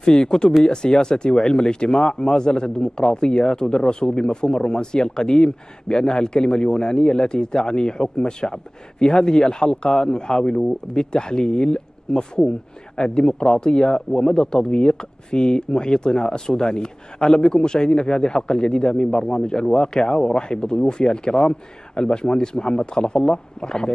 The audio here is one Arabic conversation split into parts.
في كتب السياسة وعلم الاجتماع ما زالت الديمقراطية تدرس بالمفهوم الرومانسي القديم بأنها الكلمة اليونانية التي تعني حكم الشعب. في هذه الحلقة نحاول بالتحليل مفهوم الديمقراطية ومدى التطبيق في محيطنا السوداني. أهلا بكم مشاهدينا في هذه الحلقة الجديدة من برنامج الواقعة وأرحب بضيوفي الكرام الباشمهندس محمد خلف الله. مرحبا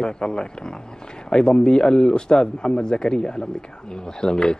بك الله يكرمك. أيضا بالأستاذ محمد زكريا أهلا بك. أهلا بك.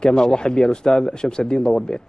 كما أرحب بالأستاذ شمس الدين ضوء البيت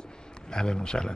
أهلا وسهلا.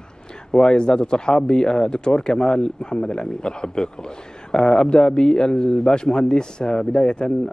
ويزداد الترحاب بالدكتور كمال محمد الأمين. مرحبا بك الله أبدأ بالباش مهندس بداية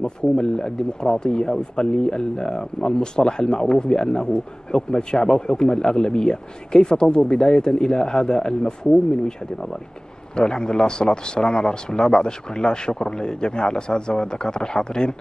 مفهوم الديمقراطية وفقا للمصطلح المعروف بأنه حكم الشعب أو حكم الأغلبية. كيف تنظر بداية إلى هذا المفهوم من وجهة نظرك؟ الحمد لله والصلاة والسلام على رسول الله. بعد شكر الله الشكر لجميع الأساتذة والدكاترة الحاضرين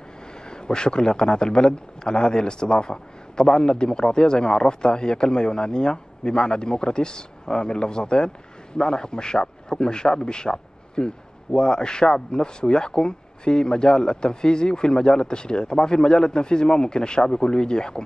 والشكر لقناة البلد على هذه الاستضافة. طبعا الديمقراطية زي ما عرفتها هي كلمة يونانية بمعنى ديموكراتيس من لفظتين بمعنى حكم الشعب حكم م. الشعب بالشعب م. والشعب نفسه يحكم في مجال التنفيذي وفي المجال التشريعي طبعا في المجال التنفيذي ما ممكن الشعب كله يجي يحكم.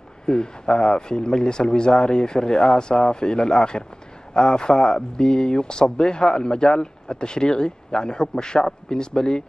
آه، في المجلس الوزاري في الرئاسة في إلى الآخر آه، فبيقصد بها المجال التشريعي يعني حكم الشعب بالنسبة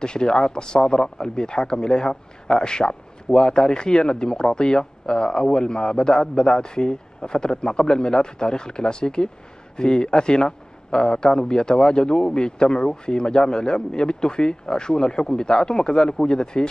للتشريعات الصادرة اللي بيتحاكم إليها آه، الشعب وتاريخيا الديمقراطية آه، أول ما بدأت بدأت في فترة ما قبل الميلاد في التاريخ الكلاسيكي في أثينا آه، كانوا بيتواجدوا بيجتمعوا في مجامع العلم يبتوا في آه، شؤون الحكم بتاعتهم وكذلك وجدت في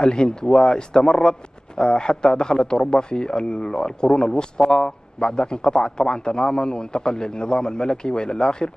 الهند واستمرت آه، حتى دخلت أوروبا في ال- القرون الوسطى بعد ذاك انقطعت طبعا تماما وانتقل للنظام الملكي وإلى الآخر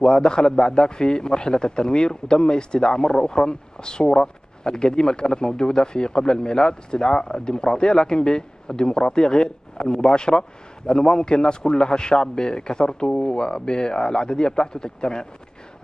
ودخلت بعد ذاك في مرحلة التنوير وتم استدعاء مرة أخرى الصورة القديمة اللي كانت موجودة في قبل الميلاد استدعاء الديمقراطية لكن بالديمقراطية غير المباشرة لأنه ما ممكن الناس كلها الشعب بكثرته وبالعددية بتاعته تجتمع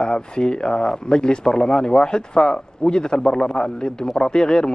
آه، في آه، مجلس برلماني واحد فوجدت البرلمان الديمقراطية غير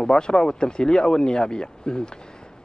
أو النيابية. مم.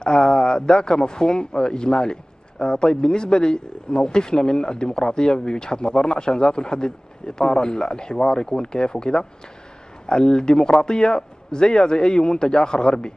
آه، ده كمفهوم آه، إجمالي. آه، طيب بالنسبة لموقفنا من الديمقراطية بوجهة نظرنا عشان ذاته نحدد إطار ال- الحوار يكون كيف وكده الديمقراطية زيها زي أي منتج آخر غربي.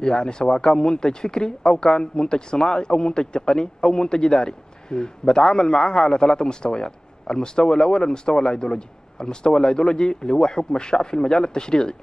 يعني سواء كان منتج فكري أو كان منتج صناعي أو منتج تقني أو منتج إداري. مم. بتعامل معها على ثلاثة مستويات. المستوى الأول المستوى الأيديولوجي. المستوى الأيديولوجي اللي هو حكم الشعب في المجال التشريعي.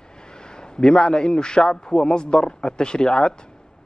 بمعنى إنه الشعب هو مصدر التشريعات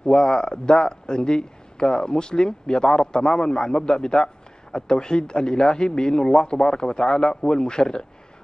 وده عندي كمسلم بيتعارض تماما مع المبدأ بتاع التوحيد الإلهي بأنه الله تبارك وتعالى هو المشرع.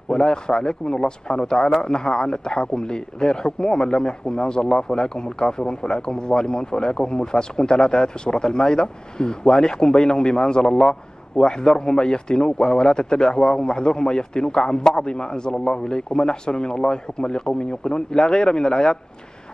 ولا يخفى عليكم أن الله سبحانه وتعالى نهى عن التحاكم لغير حكمه ومن لم يحكم ما أنزل الله فأولئك هم الكافرون فأولئك هم الظالمون فأولئك هم الفاسقون. ثلاثة آيات في سورة المائدة. وأن يحكم بينهم بما أنزل الله واحذرهم أن يفتنوك ولا تتبع أهواهم واحذرهم أن يفتنوك عن بعض ما أنزل الله إليك. ومن أحسن من الله حكما لقوم يوقنون. إلى غير من الآيات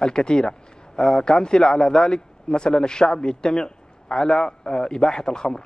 الكثيرة. آه، كأمثلة على ذلك مثلا الشعب يجتمع على آه، إباحة الخمر.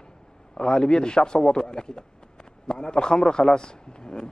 غالبية الشعب صوتوا على كده. معناته الخمر خلاص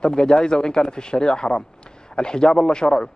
تبقى جائزة وإن كانت في الشريعة حرام. الحجاب الله شرعه.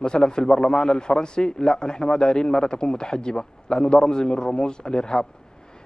مثلا في البرلمان الفرنسي لا نحن ما دايرين مرة تكون متحجبة لأنه ده رمز من رموز الإرهاب.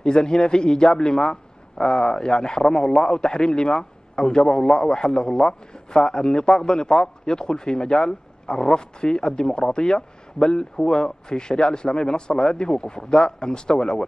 إذا هنا في إيجاب لما آه، يعني حرمه الله أو تحريم لما أوجبه الله أو أحله الله. فالنطاق ده نطاق يدخل في مجال الرفض في الديمقراطية بل هو في الشريعة الإسلامية بنص الآيات دي هو كفر. ده المستوى الأول.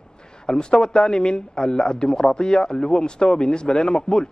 المستوى الثاني من ال- الديمقراطية اللي هو مستوى بالنسبة لنا مقبول.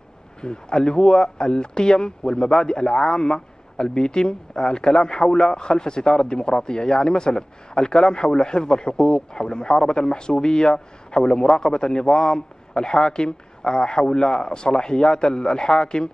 اللي هو القيم والمبادئ العامة اللي بيتم آه، الكلام حول خلف ستار الديمقراطية. يعني مثلا الكلام حول حفظ الحقوق حول محاربة المحسوبية حول مراقبة النظام الحاكم آه، حول صلاحيات ال- الحاكم.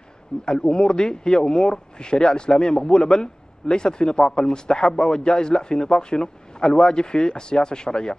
الأمور دي هي أمور في الشريعة الإسلامية مقبولة بل ليست في نطاق المستحب أو الجائز لا في نطاق شنو؟ الواجب في السياسة الشرعية.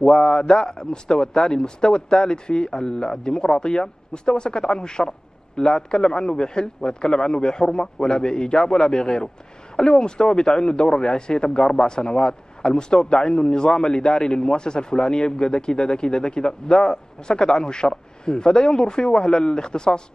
وده مستوى الثاني. المستوى الثالث في ال- الديمقراطية مستوى سكت عنه الشرع. لا أتكلم عنه بحل ولا أتكلم عنه بحرمة ولا بإيجاب ولا بغيره. اللي هو مستوى بتاع إنه الدورة الرئاسية تبقى أربع سنوات. المستوى بتاع إنه النظام الإداري للمؤسسة الفلانية يبقى ده كده ده كده ده كده. ده سكت عنه الشرع. مم. فده ينظر فيه أهل الاختصاص.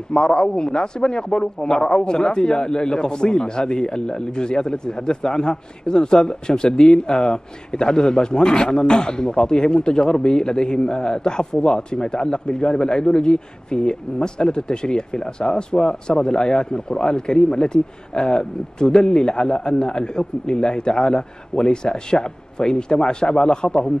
ما رأوه مناسبا يقبلوا وما نعم. رأوه سنأتي منافيا إلى تفصيل. هذه ال- الجزئيات التي تحدثت عنها. اذا أستاذ شمس الدين آه، يتحدث الباشمهندس عن أن الديمقراطيه هي منتج غربي لديهم آه، تحفظات فيما يتعلق بالجانب الأيديولوجي في مسألة التشريع في الأساس وسرد الآيات من القرآن الكريم التي آه، تدلل على أن الحكم لله تعالى وليس الشعب. فإن اجتمع الشعب على خطأ هم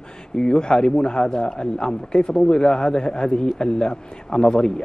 يحاربون هذا الأمر. كيف تنظر إلى هذه ال- النظرية؟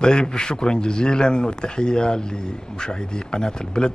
طيب شكرا جزيلا والتحية لمشاهدي قناة البلد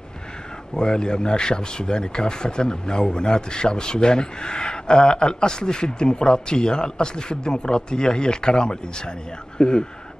ولأبناء الشعب السوداني كافة أبناء وبنات الشعب السوداني. آه الأصل في الديمقراطية الأصل في الديمقراطية هي الكرامة الإنسانية.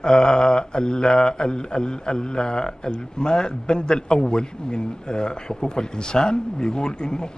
آه ال ال ال ال ال ما البند الأول من آه حقوق الإنسان بيقول إنه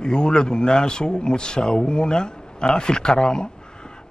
يولد الناس متساوون آه في الكرامة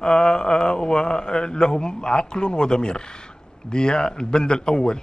آه آه ولهم عقل وضمير. دي البند الأول.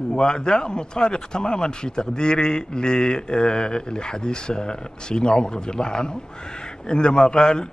وده مطابق تماما في تقديري آه، لحديث آه، سيدنا عمر رضي الله عنه عندما قال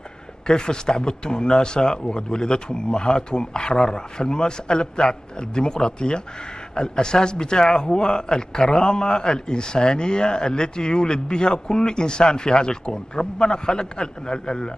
كيف استعبدتم الناس وقد ولدتهم أمهاتهم أحرارا؟ فالمسألة بتاعت الديمقراطية الأساس بتاعها هو الكرامة الإنسانية التي يولد بها كل إنسان في هذا الكون. ربنا خلق ال ال ال ال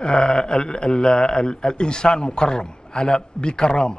ال ال ال الإنسان مكرم على بكرامة.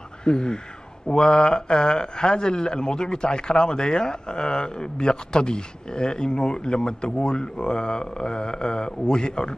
وهذا الموضوع بتاع الكرامة ده آه، بيقتضي آه، إنه لما تقول آه،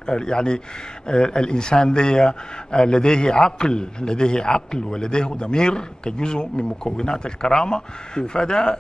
يعني الإنسان ده لديه عقل لديه عقل ولديه ضمير كجزء من مكونات الكرامة فده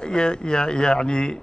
يعني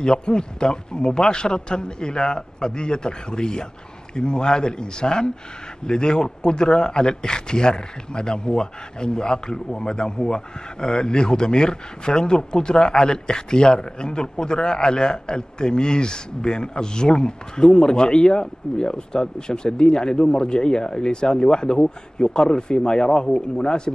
يقود مباشرة إلى قضية الحرية إنه هذا الإنسان لديه القدرة على الاختيار ما دام هو عنده عقل وما دام هو آه، له ضمير فعنده القدرة على الاختيار عنده القدرة على التمييز بين الظلم دون مرجعية يا أستاذ شمس الدين يعني دون مرجعية الإنسان لوحده يقرر فيما يراه مناسب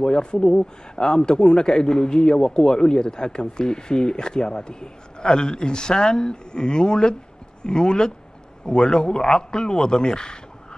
ويرفضه أم تكون هناك أيديولوجية وقوى عليا تتحكم في في اختياراته؟ الإنسان يولد يولد وله عقل وضمير.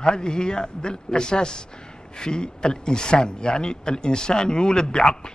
هذه هي ده الأساس في الإنسان. يعني الإنسان يولد بعقل.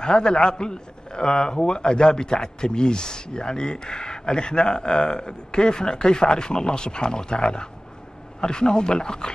هذا العقل آه، هو أداة بتاع التمييز. يعني نحن آه، كيف كيف عرفنا الله سبحانه وتعالى؟ عرفناه بالعقل.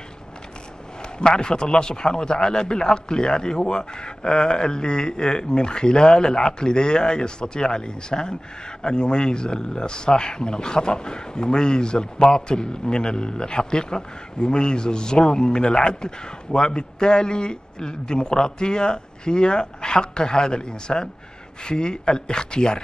معرفة الله سبحانه وتعالى بالعقل يعني هو آه، اللي آه، من خلال العقل ده يستطيع الإنسان أن يميز الصح من الخطأ يميز الباطل من الحقيقة يميز الظلم من العدل. وبالتالي الديمقراطية هي حق هذا الإنسان في الاختيار.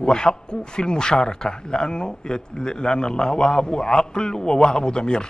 وحقه في المشاركة لأنه يت- لأن الله وهبه عقل ووهبه ضمير.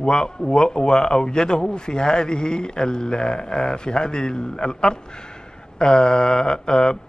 و- و- وأوجده في هذه ال- في هذه ال- الأرض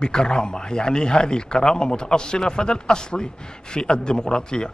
بكرامة. يعني هذه الكرامة متأصلة فده الأصل في الديمقراطية.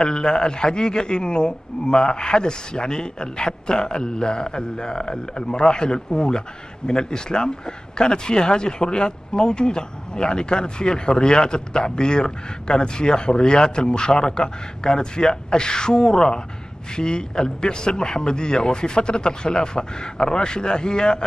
ال- الحقيقة أنه ما حدث يعني حتى ال- ال- ال- المراحل الأولى من الإسلام كانت فيها هذه الحريات موجودة. يعني كانت فيها الحريات التعبير كانت فيها حريات المشاركة كانت فيها الشورى في البعثة المحمدية وفي فترة الخلافة الراشدة هي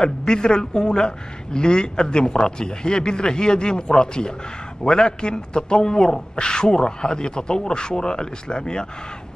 البذرة الأولى للديمقراطية. هي بذرة هي ديمقراطية. ولكن تطور الشورى هذه تطور الشورى الإسلامية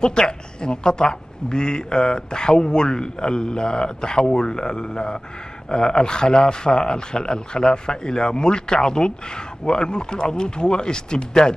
قطع انقطع بتحول ال- تحول ال- الخلافة الخل- الخلافة إلى ملك عضوض والملك العضوض هو استبداد.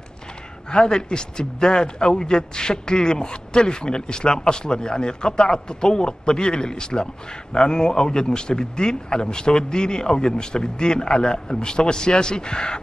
هذا الاستبداد أوجد شكل مختلف من الإسلام أصلا يعني قطع التطور الطبيعي للإسلام لأنه أوجد مستبدين على المستوى الديني أوجد مستبدين على المستوى السياسي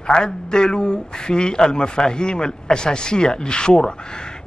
عدلوا في المفاهيم الأساسية للشورى.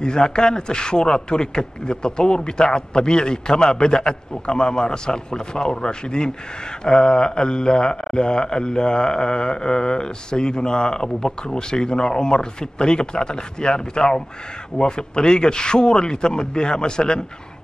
إذا كانت الشورى تركت للتطور بتاع الطبيعي كما بدأت وكما مارسها الخلفاء الراشدين آه، آه، آه، سيدنا أبو بكر وسيدنا عمر في الطريقة بتاعت الاختيار بتاعهم وفي الطريقة الشورى اللي تمت بها مثلا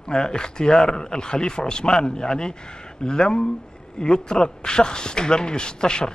اختيار الخليفة عثمان. يعني لم يترك شخص لم يستشر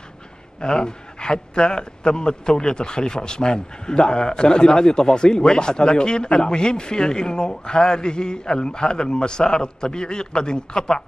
حتى تمت تولية الخليفة عثمان نعم آه، سنأتي. لهذه التفاصيل وضحت هذه لكن نعم. المهم فيها. إنه هذه هذا المسار الطبيعي قد انقطع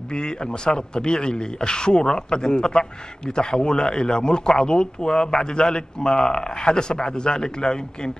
بالمسار الطبيعي للشورى قد انقطع بتحولها إلى ملك عضوض وبعد ذلك ما حدث بعد ذلك لا يمكن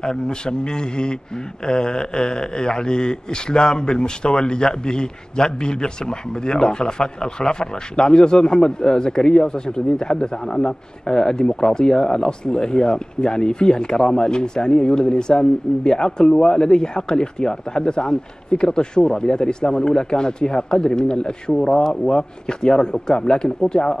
أن نسميه آه، آه، يعني إسلام بالمستوى اللي جاء به جاءت به البعثه المحمديه أو نعم. الخلافات الخلافه الراشده. نعم إذا أستاذ محمد آه، زكريا أستاذ شمس الدين تحدث عن أن الديمقراطية الأصل هي يعني فيها الكرامة الإنسانية يولد الإنسان بعقل ولديه حق الاختيار تحدث عن فكرة الشورى بداية الإسلام الأولى كانت فيها قدر من الشورى واختيار الحكام لكن قطع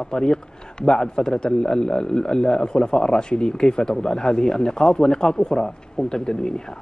الطريق بعد فترة ال- ال- ال- الخلفاء الراشدين. كيف ترد على هذه النقاط ونقاط أخرى قمت بتدوينها؟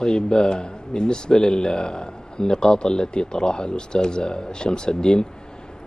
طيب آه، بالنسبة للنقاط التي طرحها الأستاذ شمس الدين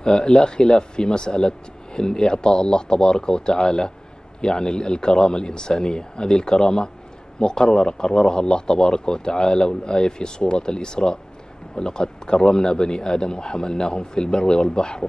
آه، لا خلاف في مسألة إعطاء الله تبارك وتعالى يعني ال- الكرامة الإنسانية. هذه الكرامة مقررة قررها الله تبارك وتعالى والآية في سورة الإسراء ولقد كرمنا بني آدم وحملناهم في البر والبحر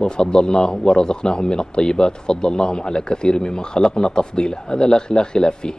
وفضلناه ورزقناهم من الطيبات وفضلناهم على كثير ممن خلقنا تفضيلا. هذا لا لا خلاف فيه.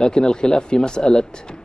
لكن الخلاف في مسألة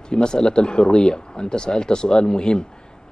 في مسألة الحرية. أنت سألت سؤال مهم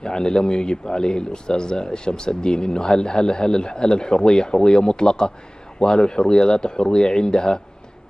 يعني لم يجب عليه الأستاذ شمس الدين إنه هل هل هل هل الحرية حرية مطلقة؟ وهل الحرية ذات حرية عندها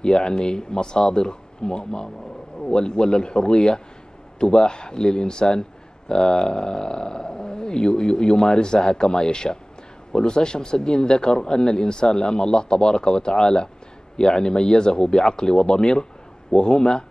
يعني مصادر ولا الحرية تباح للإنسان آه، يمارسها كما يشاء؟ والأستاذ شمس الدين ذكر أن الإنسان لأن الله تبارك وتعالى يعني ميزه بعقل وضمير وهما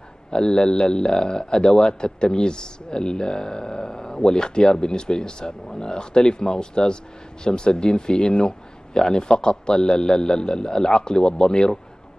أدوات التمييز ال- والاختيار بالنسبة للإنسان. وأنا أختلف مع أستاذ شمس الدين في أنه يعني فقط ال- ال- ال- ال- العقل والضمير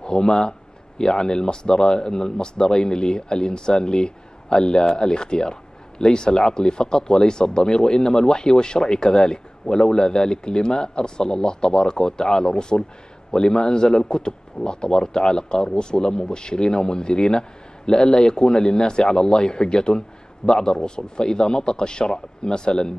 هما يعني المصدر المصدرين للإنسان للاختيار ليس العقل فقط وليس الضمير وإنما الوحي والشرع كذلك. ولولا ذلك لما أرسل الله تبارك وتعالى رسل ولما أنزل الكتب. الله تبارك وتعالى قال رسلا مبشرين ومنذرين لئلا يكون للناس على الله حجة بعد الرسل. فإذا نطق الشرع مثلا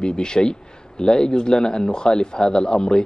بشيء لا يجوز لنا أن نخالف هذا الأمر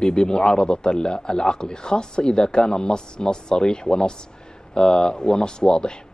بمعارضة ال- العقل خاصة إذا كان النص نص صريح ونص آه، ونص واضح.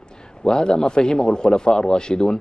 وهذا ما فهمه الخلفاء الراشدون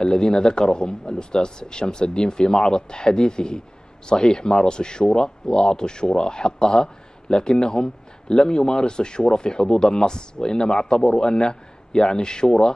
الذين ذكرهم الأستاذ شمس الدين في معرض حديثه صحيح مارسوا الشورى وأعطوا الشورى حقها لكنهم لم يمارسوا الشورى في حدود النص وإنما اعتبروا أن يعني الشورى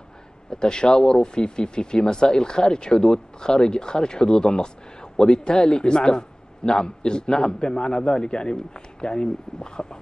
تشاوروا في في في في مسائل خارج حدود خارج خارج حدود النص. وبالتالي بمعنى؟ نعم نعم بمعنى ذلك يعني يعني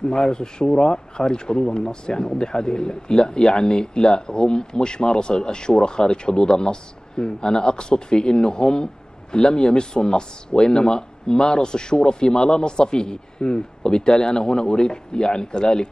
مارسوا الشورى خارج حدود النص يعني وضح هذه لا يعني لا هم مش مارسوا الشورى خارج حدود النص مم. أنا أقصد في أنه هم لم يمسوا النص وإنما مارسوا الشورى فيما لا نص فيه مم. وبالتالي أنا هنا أريد يعني كذلك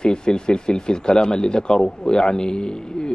في في في في, في الكلام اللي ذكره يعني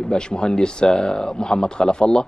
باش مهندس آه، محمد خلف الله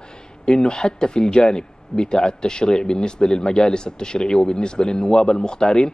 إنه حتى في الجانب بتاع التشريع بالنسبة للمجالس التشريعية وبالنسبة للنواب المختارين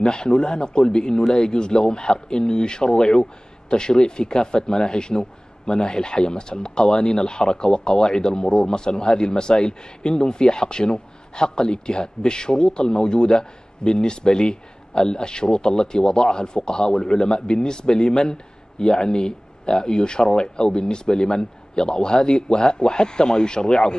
نحن لا نقول بأنه لا يجوز لهم حق أنه يشرعوا تشريع في كافة مناحي شنو؟ مناحي الحياة مثلا قوانين الحركة وقواعد المرور مثلا هذه المسائل عندهم فيها حق شنو؟ حق الاجتهاد. بالشروط الموجودة بالنسبة لي ال- الشروط التي وضعها الفقهاء والعلماء بالنسبة لمن يعني آه، يشرع أو بالنسبة لمن يضع. وهذه وه- وحتى ما يشرعه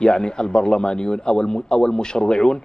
يعني البرلمانيون أو أو المشرعون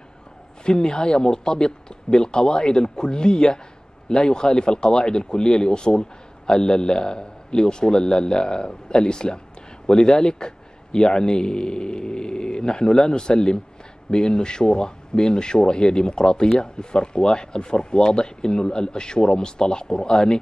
في النهاية مرتبط بالقواعد الكلية لا يخالف القواعد الكلية لأصول لأصول ال ال الإسلام. ولذلك يعني نحن لا نسلم بأن الشورى بأن الشورى هي ديمقراطية. الفرق واحد الفرق واضح أن ال- الشورى مصطلح قرآني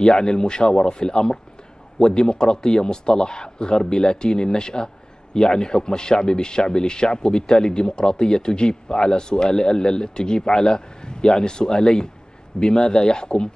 يعني المشاورة في الأمر والديمقراطية مصطلح غربي لاتيني النشأة. يعني حكم الشعب بالشعب للشعب وبالتالي الديمقراطية تجيب على سؤال ال- ال- تجيب على يعني سؤالين. بماذا يحكم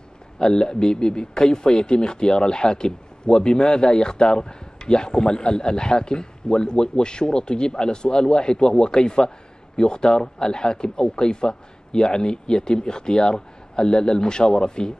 كيف يتم اختيار الحاكم؟ وبماذا يختار يحكم ال- ال- الحاكم؟ والشورى تجيب على سؤال واحد وهو كيف يختار الحاكم؟ أو كيف يعني يتم اختيار ال- ال- المشاورة في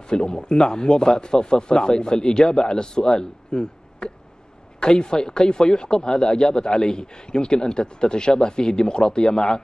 في الأمور؟ نعم وضحت نعم،. فالإجابة على السؤال. كيف كيف يحكم هذا أجابت عليه يمكن أن تت- تتشابه فيه الديمقراطية مع.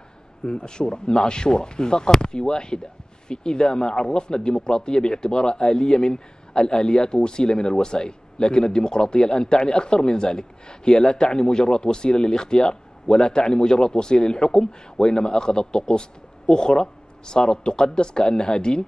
الشورى مع الشورى. فقط في واحدة في إذا ما عرفنا الديمقراطية باعتبارها آلية من الآليات ووسيلة من الوسائل لكن. الديمقراطية الآن تعني أكثر من ذلك هي لا تعني مجرد وسيلة للاختيار ولا تعني مجرد وسيلة للحكم وإنما أخذت طقوس أخرى صارت تقدس كأنها دين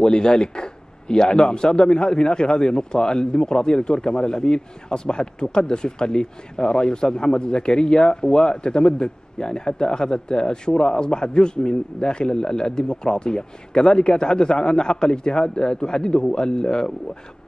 ولذلك يعني نعم سأبدأ من من آخر هذه النقطة. الديمقراطية دكتور كمال الأمين أصبحت تقدس وفقا لرأي الأستاذ محمد زكريا وتتمدد يعني حتى أخذت الشورى أصبحت جزء من داخل الديمقراطية. كذلك تحدث عن أن حق الاجتهاد تحدده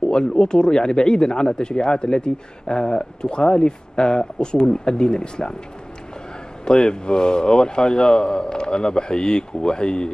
الأطر يعني بعيدا عن التشريعات التي تخالف أصول الدين الإسلامي. طيب أول حاجة أنا بحييك وبحيي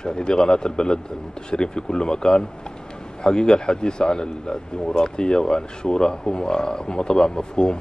مشاهدي قناة البلد المنتشرين في كل مكان. حقيقة الحديث عن الديمقراطية وعن الشورى هم هم طبعا مفهوم.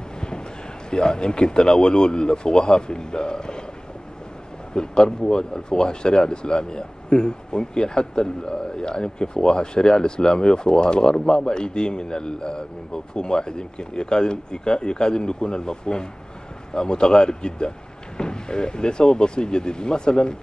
يعني يمكن تناولوه الفقهاء في في الغرب والفقهاء الشريعة الإسلامية. ويمكن حتى يعني يمكن فقهاء الشريعة الإسلامية وفقهاء الغرب ما بعيدين من من مفهوم واحد. يمكن يكاد يكاد أن يكون المفهوم متقارب جدا. لسبب بسيط جدا مثلا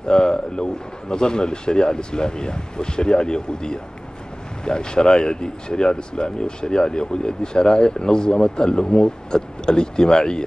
لو نظرنا للشريعة الإسلامية والشريعة اليهودية يعني الشرائع دي الشريعة الإسلامية والشريعة اليهودية دي شرائع نظمت الأمور الاجتماعية.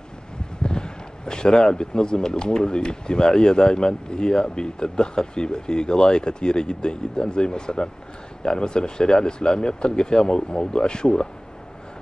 الشرائع اللي بتنظم الأمور الاجتماعية دائما هي بتتدخل في في قضايا كثيرة جدا جدا زي مثلا يعني مثلا الشريعة الإسلامية بتلقى فيها موضوع الشورى.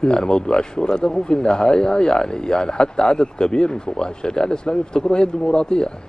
يعني موضوع الشورى ده هو في النهاية يعني يعني حتى عدد كبير من فقهاء الشريعة الإسلامية بيفتكروها هي الديمقراطية. يعني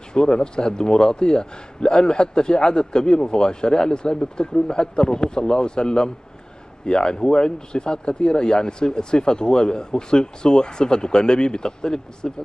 الشورى نفسها الديمقراطية. لأنه حتى في عدد كبير من فقهاء الشريعة الإسلامية بيفتكروا إنه حتى الرسول صلى الله عليه وسلم يعني هو عنده صفات كثيرة. يعني صفته هو صفته كنبي بتختلف من صفته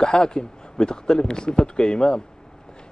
كحاكم بتختلف من صفته كإمام.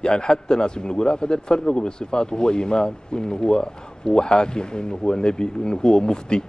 يعني حتى ناس ابن قرافة ده فرقوا بين صفاته هو إمام وإنه هو هو حاكم وإنه هو نبي وإنه هو مفتي.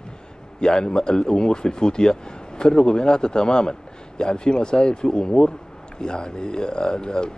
يعني الأمور في الفوتية فرقوا بيناتها تماما. يعني في مسائل في أمور يعني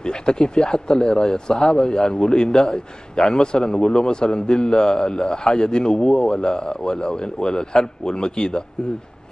بيحتكم فيها حتى القرايه الصحابة. يعني يقولوا إن ده يعني مثلا نقول له مثلا دي الحاجة دي نبوة ولا ولا ولا الحرب والمكيدة.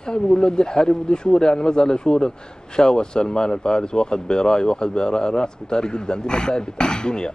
يعني بيقول له دي الحرب ودي شورى يعني مساله شورى شاور سلمان الفارس واخذ برأي واخذ برأي ناس كتار جدا. دي مسائل بتاع الدنيا.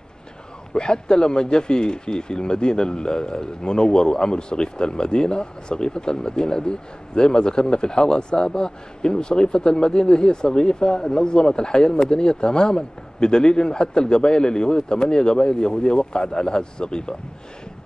وحتى لما جاء في في في المدينة المنور وعملوا سقيفة المدينة سقيفة المدينة دي زي ما ذكرنا في الحلقة السابقة إنه سقيفة المدينة هي سقيفة نظمت الحياة المدنية تماما بدليل إنه حتى القبائل اليهودية ثمانية قبائل يهودية وقعت على هذه السقيفة.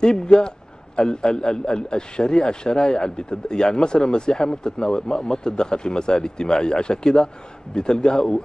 يبقى ال ال ال ال الشريعة الشرائع بتد... يعني مثلا المسيحية ما بتتناول ما, ما بتتدخل في مسائل اجتماعية عشان كده بتلقاها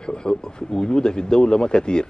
وجودها في الدولة ما كثير.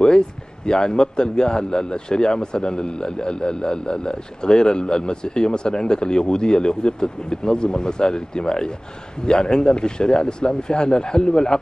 كويس؟ يعني ما بتلقاها الشريعة مثلا غير المسيحية مثلا عندك اليهودية اليهودية بتنظم المسائل الاجتماعية. يعني عندنا في الشريعة الإسلامية فيها أهل الحل والعقد.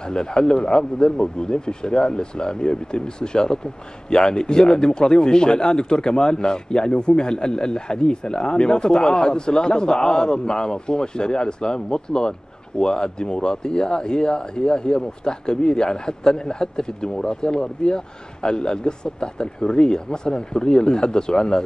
أهل الحل والعقد ده الموجودين في الشريعة الإسلامية بيتم استشارتهم. يعني اذا يعني الديمقراطية مفهومها. الآن دكتور كمال. نعم. يعني مفهومها الحديث الآن لا تتعارض الحديث لا, لا تتعارض. مع مفهوم الشريعة الإسلامية مطلقا. والديمقراطية هي هي هي مفتاح كبير. يعني حتى نحن حتى في الديمقراطية الغربية القصة بتاعت الحرية مثلا الحرية اللي تحدثوا عنها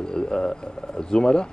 الزملاء.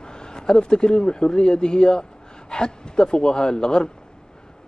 أنا أفتكر إنه الحرية دي هي حتى فقهاء الغرب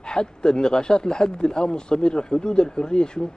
حتى النقاشات لحد الآن مستمرة. حدود الحرية شنو؟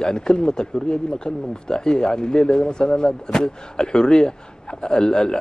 يعني كلمة الحرية دي ما كلمة مفتاحية. يعني الليلة مثلا أنا الحرية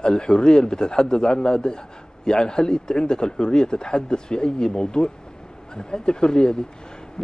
الحرية اللي بتتحدث عنها يعني هل انت عندك الحرية تتحدث في أي موضوع؟ أنا ما عندي الحرية دي.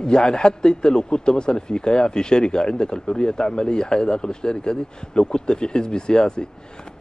يعني حتى انت لو كنت مثلا في كيان في شركة عندك الحرية تعمل اي حاجة داخل الشركة دي لو كنت في حزب سياسي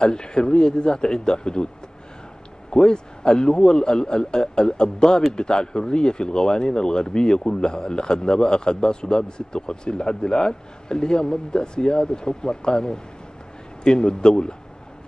الحرية دي ذات عندها حدود. كويس؟ اللي هو ال ال ال الضابط بتاع الحرية في القوانين الغربية كلها اللي خدنا بقى خد بقى السودان ب 56 لحد الآن اللي هي مبدأ سيادة حكم القانون. إنه الدولة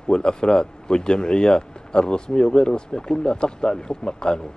والأفراد والجمعيات الرسمية وغير الرسمية كلها تخضع لحكم القانون.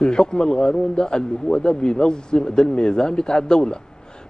م. حكم القانون ده اللي هو ده بينظم ده الميزان بتاع الدولة.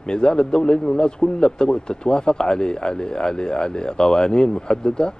ميزان الدولة انه الناس كلها بتقعد تتوافق على على على على قوانين محددة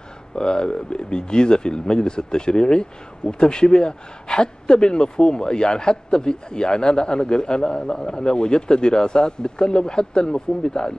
بيجيزها في المجلس التشريعي وبتمشي بها حتى بالمفهوم يعني حتى في يعني أنا أنا أنا أنا, أنا وجدت دراسات بتكلموا حتى المفهوم بتاع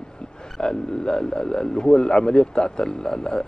اللي هو العملية بتاعت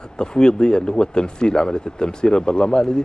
التفويض دي اللي هو التمثيل عملية التمثيل البرلماني دي.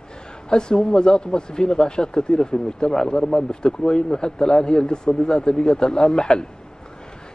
هسه هم ذاتهم بس في نقاشات كثيرة في المجتمع الغربي بيفتكروها إنه حتى الآن هي القصة دي ذاتها بقت الآن محل.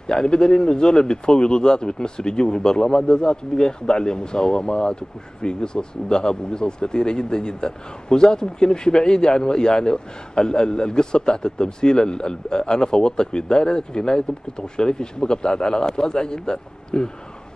يعني بدل إنه الزول اللي بيتفوضوا ذاته بتمثل يجيبوا في البرلمان ده ذاته بقى يخضع لمساومات ويخش في قصص وذهب وقصص كثيرة جدا جدا. وذاته ممكن يمشي بعيد يعني يعني ال ال القصة بتاعت التمثيل ال ال أنا فوضتك في الدائره لكن في النهاية ممكن تخش لي في شبكة بتاعت علاقات واسعة جدا.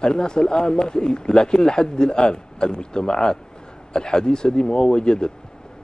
الناس الآن ما في لكن لحد الآن المجتمعات الحديثة دي ما وجدت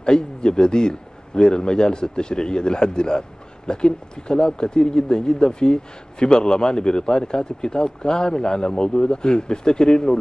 أي بديل غير المجالس التشريعية دي لحد الآن. لكن في كلام كثير جدا جدا في في برلمان بريطاني كاتب كتاب كامل عن الموضوع ده. بيفتكر إنه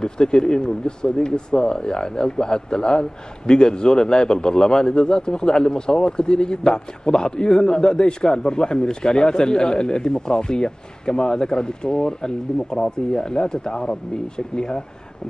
بيفتكر إنه القصة دي قصة يعني أصبحت الآن بقى الزول النائب البرلماني. ده ذاته بيخضع لمساومات كثيرة جدا. نعم. وضحت. اذا ده, ده إشكال برضو واحد من الاشكاليات نعم، الديمقراطية. كما ذكر الدكتور الديمقراطية لا تتعارض بشكلها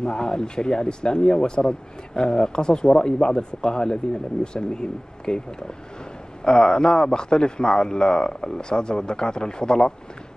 مع الشريعة الإسلامية وسرد آه، قصص ورأي بعض الفقهاء الذين لم يسمهم. كيف ترى؟ آه، أنا بختلف مع ال- الأساتذة والدكاترة الفضلاء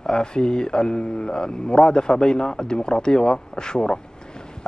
آه، في ال- المرادفة بين الديمقراطية والشورى.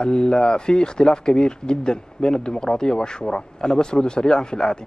ال- في اختلاف كبير جدا بين الديمقراطية والشورى. أنا بسرد سريعا في الآتي.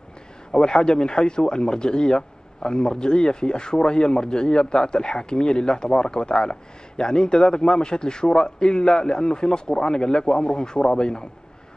أول حاجة من حيث المرجعية المرجعية في الشورى هي المرجعية بتاعت الحاكمية لله تبارك وتعالى. يعني أنت ذاتك ما مشيت للشورى إلا لأنه في نص قرآني قال لك وأمرهم شورى بينهم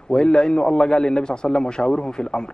وإلا أنه الله قال للنبي صلى الله عليه وسلم وشاورهم في الأمر.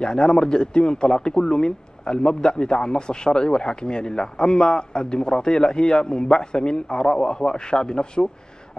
يعني أنا مرجعيتي وانطلاقي كله من المبدأ بتاع النص الشرعي والحاكمية لله، أما الديمقراطية لا هي منبعثة من آراء وأهواء الشعب نفسه،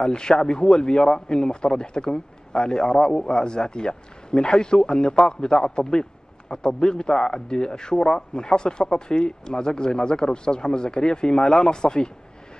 الشعب هو اللي بيرى إنه مفترض يحتكم لارائه الذاتية. من حيث النطاق بتاع التطبيق، التطبيق بتاع الشورى منحصر فقط في ما زي ما ذكر الأستاذ محمد زكريا فيما لا نص فيه.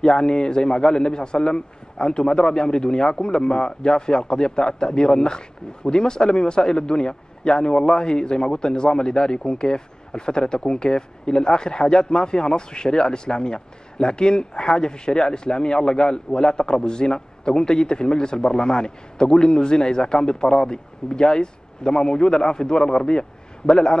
يعني زي ما قال النبي صلى الله عليه وسلم أنتم أدرى بأمر دنياكم لما جاء في القضية بتاع تأبير النخل ودي مسألة من مسائل الدنيا يعني والله زي ما قلت النظام الاداري يكون كيف الفترة تكون كيف. إلى الآخر حاجات ما فيها نص في الشريعة الإسلامية. لكن حاجة في الشريعة الإسلامية الله قال ولا تقربوا الزنا. تقوم تجي أنت في المجلس البرلماني تقول إنه الزنا إذا كان بالتراضي جائز ده ما موجود الآن في الدول الغربية. بل الآن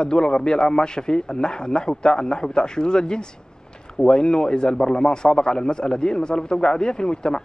الدول الغربية الآن ماشية في النحو النحو بتاع النحو بتاع الشذوذ الجنسي. وإنه إذا البرلمان صادق على المسألة دي المسألة بتبقى عادية في المجتمع.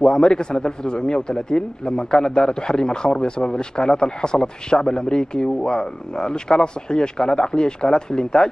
وأمريكا سنة 1930 لما كانت دايرة تحرم الخمر بسبب الإشكالات اللي حصلت في الشعب الأمريكي والإشكالات الصحية إشكالات عقلية إشكالات في الإنتاج.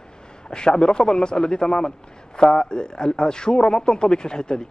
الشعب رفض المسألة دي تماما. فالشورى ما بتنطبق في الحتة دي.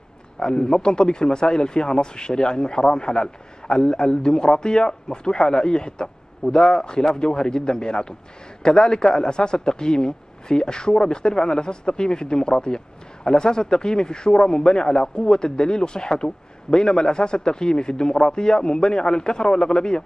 ما بتنطبق في المسائل اللي فيها نص في الشريعة إنه حرام حلال. ال- الديمقراطية مفتوحة على أي حتة وده خلاف جوهري جدا بيناتهم. كذلك الأساس التقييمي في الشورى بيختلف عن الأساس التقييمي في الديمقراطية. الأساس التقييمي في الشورى منبني على قوة الدليل وصحته بينما الأساس التقييمي في الديمقراطية منبني على الكثرة والأغلبية.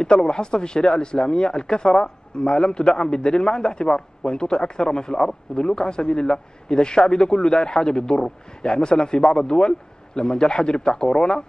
انت لو لاحظت في الشريعة الإسلامية الكثرة ما لم تدعم بالدليل ما عندها اعتبار. وإن تطع أكثر من في الأرض يضلوك عن سبيل الله. إذا الشعب ده كله داير حاجة بتضره. يعني مثلا في بعض الدول لما جاء الحجر بتاع كورونا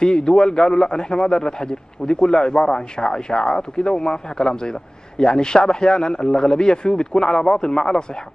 في دول قالوا لا نحن ما داير نتحجر ودي كلها عبارة عن إشاعات وكده وما فيها كلام زي ده. يعني الشعب أحيانا الأغلبية فيه بتكون على باطل ما على صحة.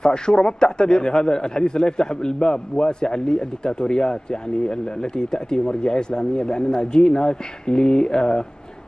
فالشورى ما بتعتبر يعني هذا الحديث لا يفتح الباب واسعا للدكتاتوريات يعني ال- التي تأتي بمرجعيه إسلامية بأننا جئنا ل آه، ل-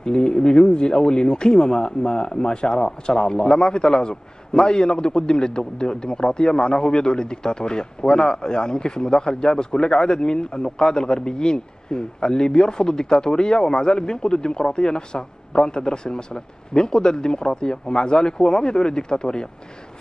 لننزل أو لنقيم ما ما ما شرع شرع الله. لا ما في تلازم. ما أي نقد يقدم للديمقراطية معناه هو بيدعو للديكتاتورية. وأنا يعني ممكن في المداخلة الجاية بذكر لك عدد من النقاد الغربيين مم. اللي بيرفضوا الديكتاتورية ومع ذلك بينقدوا الديمقراطية نفسها. برانت درسل مثلا بينقد الديمقراطية ومع ذلك هو ما بيدعو للديكتاتورية.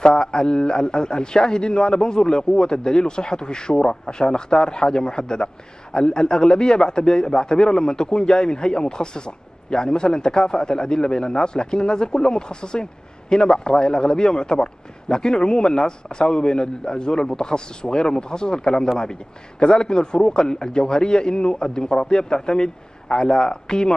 فالشاهد إنه أنا بنظر لقوة الدليل وصحته في الشورى عشان أختار حاجة محددة. ال- الأغلبية بعتبر- بعتبرها لما تكون جاية من هيئة متخصصة. يعني مثلا تكافأت الأدلة بين الناس لكن الناس كلهم متخصصين. هنا رأي الأغلبية معتبر. لكن عموم الناس أساوي بين ال- الزول المتخصص وغير المتخصص الكلام ده ما بيجي. كذلك من الفروق ال- الجوهرية إنه الديمقراطية بتعتمد على قيمة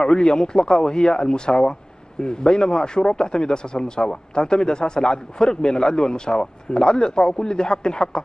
عليا مطلقة وهي المساواة. مم. بينما الشورى بتعتمد أساس المساواة تعتمد أساس العدل فرق بين العدل والمساواة. العدل اعطاء كل ذي حق حقه.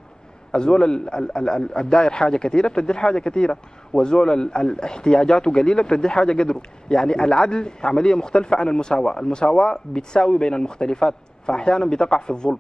الزول ال- ال- ال- ال- الداير حاجة كثيرة بتدي حاجة كثيرة. والزول ال- ال- احتياجاته قليلة بتدي حاجة قدره. يعني العدل عملية مختلفة عن المساواة. المساواة بتساوي بين المختلفات فأحيانا بتقع في الظلم.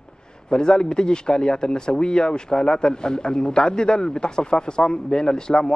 فلذلك بتجي إشكاليات النسوية وإشكالات ال- ال- المتعددة اللي بتحصل فيها فصام بين الإسلام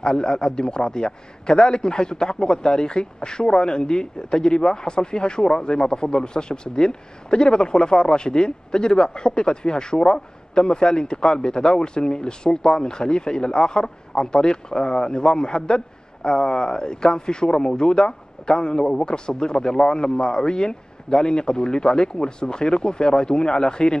والديمقراطيه كذلك من حيث التحقق التاريخي الشورى أنا عندي تجربة حصل فيها شورى زي ما تفضل الأستاذ شمس الدين. تجربة الخلفاء الراشدين تجربة حققت فيها الشورى. تم فيها الانتقال بتداول سلمي للسلطة من خليفة إلى الآخر عن طريق آه، نظام محدد. آه، كان في شورى موجودة. كان أبو بكر الصديق رضي الله عنه لما عين قال إني قد وليت عليكم ولست بخيركم فإن رأيتموني على خير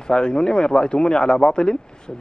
فاعينوني وإن رأيتموني على باطل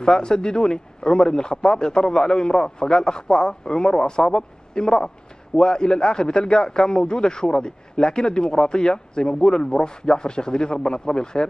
فسددوني. عمر بن الخطاب اعترض عليه امرأة فقال أخطأ عمر وأصابت امرأة. وإلى الآخر بتلقى كان موجود الشورى دي. لكن الديمقراطية زي ما بقول البروف جعفر شيخ إدريس ربنا يطلب الخير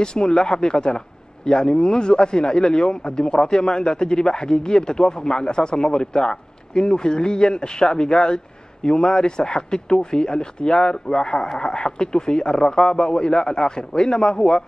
اسم لا حقيقة له. يعني منذ أثينا إلى اليوم الديمقراطية ما عندها تجربة حقيقية بتتوافق مع الأساس النظري بتاعها. إنه فعليا الشعب قاعد يمارس حقيقته في الاختيار وحقيقته في الرقابه وإلى الآخر وإنما هو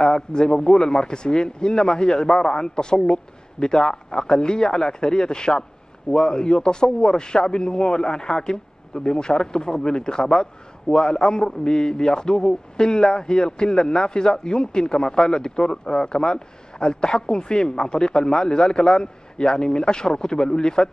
آه، زي ما بقول الماركسيين إنما هي عبارة عن تسلط بتاع أقلية على أكثرية الشعب. ويتصور الشعب إنه هو الآن حاكم بمشاركته فقط بالانتخابات. والأمر بي- بياخذوه قلة هي القلة النافذة. يمكن كما قال الدكتور آه، كمال التحكم فيهم عن طريق المال. لذلك الآن يعني من أشهر الكتب اللي ألفت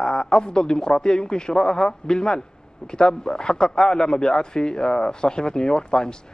آه، أفضل ديمقراطية يمكن شرائها بالمال. كتاب حقق أعلى مبيعات في آه، صحيفة نيويورك تايمز.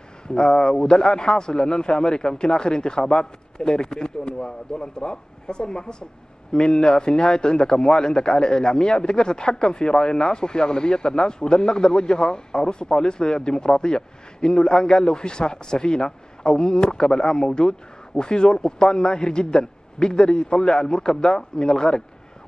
وده الآن حاصل لأنه في أمريكا. يمكن آخر انتخابات هيلاري كلينتون ودونالد ترامب. حصل ما حصل. من آه، في النهاية عندك أموال عندك آلة إعلامية بتقدر تتحكم في رأي الناس وفي أغلبية الناس وده النقد اللي وجهه ارسطو طاليس للديمقراطية. إنه الآن قال لو في سفينة أو مركب الآن موجود وفي زول قبطان ماهر جدا بيقدر يطلع المركب ده من الغرق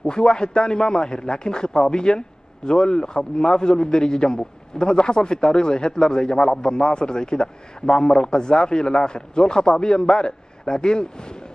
وفي واحد تاني ما ماهر لكن خطابيا زول خط... ما في زول بيقدر يجي جنبه. ده ده حصل في التاريخ زي هتلر زي جمال عبد الناصر زي كده معمر القذافي إلى الآخر. زول خطابيا بارع لكن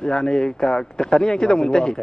يعني تقنيا كده منتهي.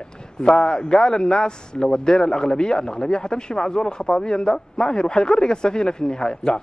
فقال الناس لو ادينا الأغلبية الأغلبية حتمشي مع الزول الخطابيا ده ماهر وحيغرق السفينة في النهاية. نعم.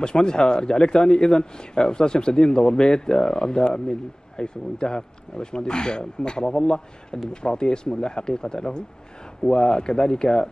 باشمهندس حارجع لك ثاني اذا آه، أستاذ شمس الدين ضوء البيت آه، أبدأ من حيث انتهى. باشمهندس آه، محمد خلاف الله الديمقراطية اسم لا حقيقة له. وكذلك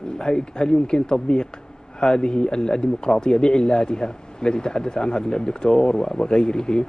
هل يمكن تطبيق هذه الديمقراطية بعلاتها التي تحدث عنها الدكتور وغيره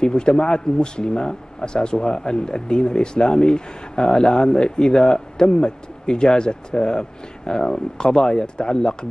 في مجتمعات مسلمة أساسها الدين الإسلامي آه، الآن إذا تمت إجازة آه، آه، قضايا تتعلق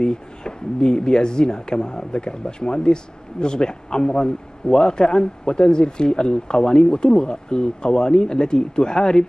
بالزنا كما ذكر الباشمهندس يصبح امرا واقعا وتنزل في القوانين وتلغى القوانين التي تحارب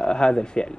هذا الفعل.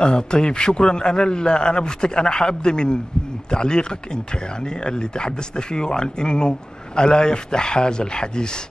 آه طيب شكرا. أنا أنا بفتك أنا حأبدأ من تعليقك أنت يعني اللي تحدثت فيه عن إنه ألا يفتح هذا الحديث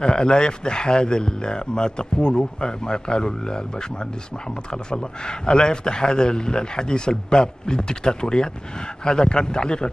آه، ألا يفتح هذا ما تقوله آه، ما يقاله ال- الباشمهندس محمد خلف الله ألا يفتح هذا ال- الحديث الباب للدكتاتوريات؟ هذا كان تعليقك.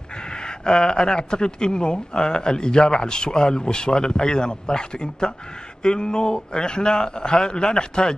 آه، أنا أعتقد إنه الإجابة على السؤال والسؤال أيضا طرحته أنت. إنه إحنا لا نحتاج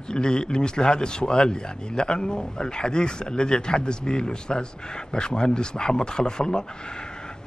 لمثل هذا السؤال يعني لأنه الحديث الذي يتحدث به الأستاذ باشمهندس محمد خلف الله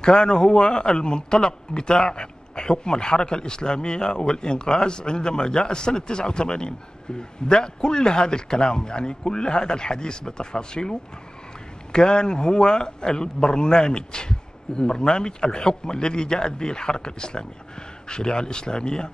كان هو المنطلق بتاع حكم الحركة الإسلامية والإنقاذ عندما جاء السنة 89 ده كل هذا الكلام يعني كل هذا الحديث بتفاصيله كان هو البرنامج برنامج الحكم الذي جاءت به الحركة الإسلامية. الشريعة الإسلامية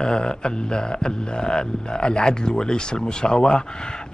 آه، ال- ال- ال- العدل وليس المساواة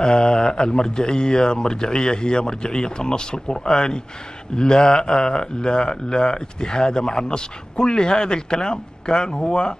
آه، المرجعية مرجعية هي مرجعية النص القرآني لا آه، لا لا اجتهاد مع النص. كل هذا الكلام كان هو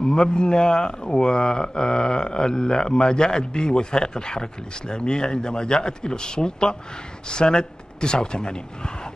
مبنى وما جاءت به وثائق الحركة الإسلامية عندما جاءت إلى السلطة سنة 89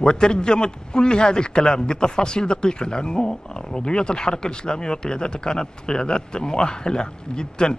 وترجمت كل هذا الكلام بتفاصيل دقيقة لأنه عضوية الحركة الإسلامية وقياداتها كانت قيادات مؤهلة جدا.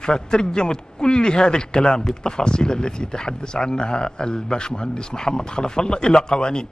فترجمت كل هذا الكلام بالتفاصيل التي تحدث عنها الباش مهندس محمد خلف الله إلى قوانين.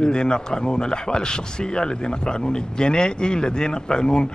لدينا قانون الأحوال الشخصية لدينا قانون الجنائي لدينا قانون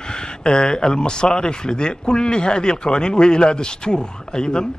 آه، المصارف لدينا كل هذه القوانين وإلى دستور أيضا.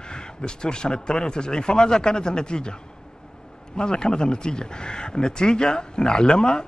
دستور سنة 98 فماذا كانت النتيجة؟ ماذا كانت النتيجة؟ النتيجة نعلمها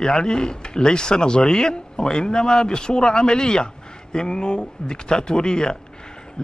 يعني ليس نظريا وإنما بصورة عملية إنه ديكتاتورية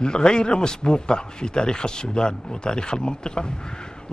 غير مسبوقة في تاريخ السودان وتاريخ المنطقة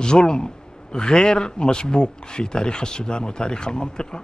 ظلم غير مسبوق في تاريخ السودان وتاريخ المنطقة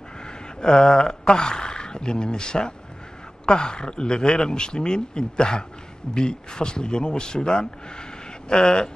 آه قهر للنساء قهر لغير المسلمين انتهى بفصل جنوب السودان آه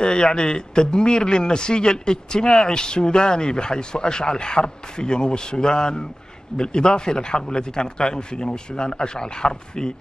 يعني تدمير للنسيج الاجتماعي السوداني بحيث أشعل حرب في جنوب السودان بالإضافة إلى الحرب التي كانت قائمة في جنوب السودان أشعل حرب في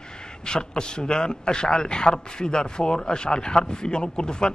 شرق السودان أشعل حرب في دارفور أشعل حرب في جنوب كردفان.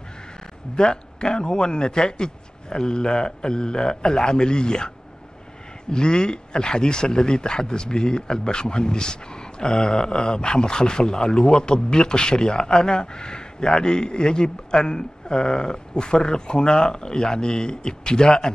ده كان هو النتائج ال- ال- العملية للحديث الذي تحدث به الباشمهندس آه، آه، محمد خلف الله اللي هو تطبيق الشريعة. أنا يعني يجب أن آه، أفرق هنا يعني ابتداء.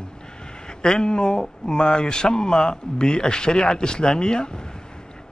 أنه ما يسمى بالشريعة الإسلامية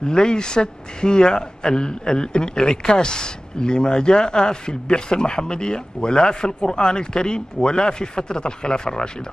ليست هي ال- الانعكاس لما جاء في البعثة المحمدية ولا في القرآن الكريم ولا في فترة الخلافة الراشدة.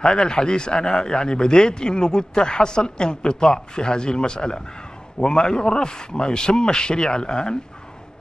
هذا الحديث أنا يعني بديت إنه قلت حصل انقطاع في هذه المسألة. وما يعرف ما يسمى الشريعة الآن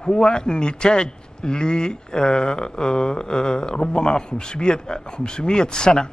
هو نتاج ل آه، آه، آه، ربما 500 500 سنة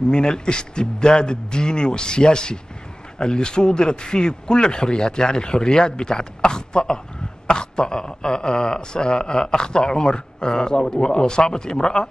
من الاستبداد الديني والسياسي اللي صودرت فيه كل الحريات يعني الحريات بتاعت آه، آه، أخطأ عمر. وأصابت امرأة.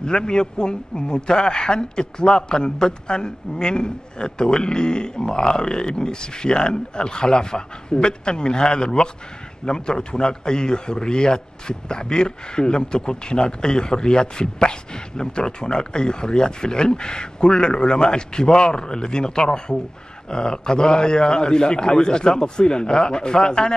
لم يكن متاحا اطلاقا بدءا من تولي معاوية بن سفيان الخلافة. بدءا من هذا الوقت. لم تعد هناك أي حريات في التعبير لم تكن هناك أي حريات في البحث لم تعد هناك أي حريات في العلم. كل العلماء الكبار الذين طرحوا آه، قضايا لا- الفكر والإسلام تفصيلا آه، فأنا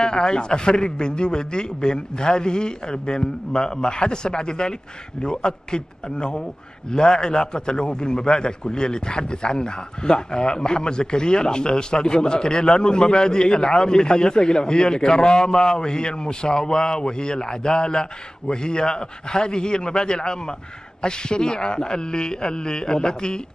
عايز نعم. أفرق بين دي وبين دي بين هذه بين ما, حدث بعد ذلك ليؤكد أنه لا علاقة له بالمبادئ الكلية اللي تحدث عنها نعم. آه محمد زكريا نعم. الأستاذ أستاذ إذا محمد زكريا لأنه هي- المبادئ العامة هي هي, زكريا. الكرامة وهي المساواة وهي العدالة وهي هذه هي المبادئ العامة الشريعة نعم، نعم. اللي اللي. التي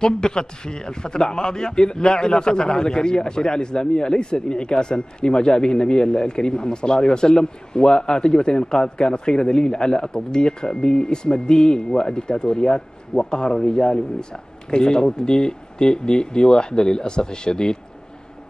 طبقت في الفترة نعم. الماضية إذ- لا أستاذ لها زكريا. الشريعة الإسلامية ليست انعكاسا لما جاء به النبي الكريم محمد صلى الله عليه وسلم وتجربة الإنقاذ كانت خير دليل على التطبيق باسم الدين والدكتاتوريات وقهر الرجال والنساء. كيف دي ترد؟ دي دي دي, دي واحدة للأسف الشديد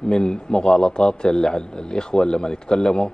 من مغالطات ال- ال- الإخوة لما يتكلموا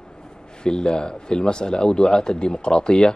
في في المسألة أو دعاة الديمقراطية.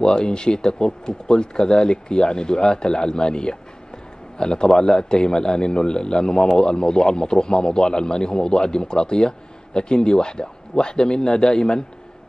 وإن شئت قل- قلت كذلك يعني دعاة العلمانية. أنا طبعا لا أتهم الآن إنه لأنه ما مو- الموضوع المطروح ما موضوع العلمانية هو موضوع الديمقراطية. لكن دي واحدة. واحدة منا دائما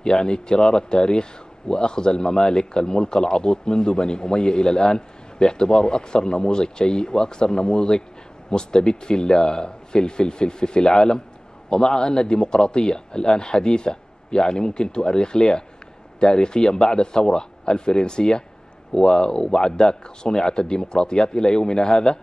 يعني اكترار التاريخ وأخذ الممالك الملك العضوض منذ بني أمية إلى الآن باعتباره أكثر نموذج شيء وأكثر نموذج مستبد في في في في في العالم. ومع أن الديمقراطية الآن حديثة يعني ممكن تؤرخ لها تاريخيا بعد الثورة الفرنسية وبعد ذاك صنعت الديمقراطيات إلى يومنا هذا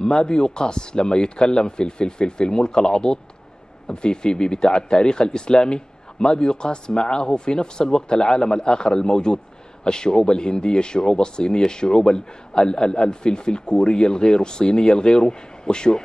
ما بيقاس لما يتكلم في في في في الملك العضوض في في بتاع التاريخ الإسلامي ما بيقاس معه في نفس الوقت العالم الآخر الموجود. الشعوب الهندية الشعوب الصينية الشعوب ال ال ال ال في, في الكورية الغير الصينية الغير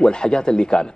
والحاجات اللي كانت.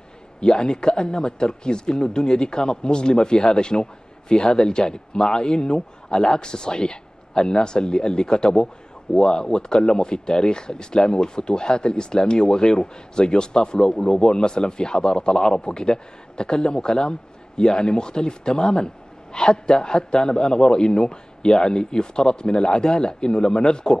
يعني كأنما التركيز إنه الدنيا دي كانت مظلمة في هذا شنو؟ في هذا الجانب مع إنه العكس صحيح. الناس اللي اللي كتبوا وتكلموا في التاريخ الإسلامي والفتوحات الإسلامية وغيره زي جوستاف لو- لوبون مثلا في حضارة العرب وكده تكلموا كلام يعني مختلف تماما. حتى حتى أنا أنا برى إنه يعني يفترض من العدالة إنه لما نذكر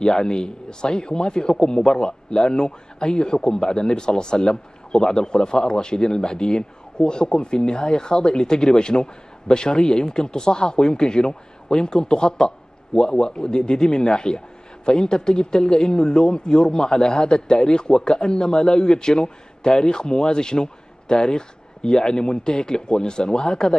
يعني صحيح وما في حكم مبرأ لأنه أي حكم بعد النبي صلى الله عليه وسلم وبعد الخلفاء الراشدين المهديين هو حكم في النهاية خاضع لتجربة شنو؟ بشرية يمكن تصحح ويمكن شنو؟ ويمكن تخطأ و- و- دي, دي, دي من ناحية. فأنت بتجي بتلقى إنه اللوم يرمى على هذا التاريخ وكأنما لا يوجد شنو؟ تاريخ موازي شنو؟ تاريخ يعني منتهك لحقوق الإنسان وهكذا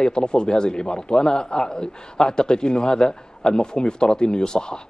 يتلفظ بهذه العبارات. وأنا أع- أعتقد إنه هذا المفهوم يفترض إنه يصحح.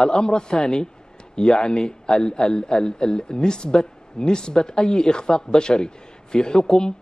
الأمر الثاني يعني ال ال ال ال نسبة نسبة أي إخفاق بشري في حكم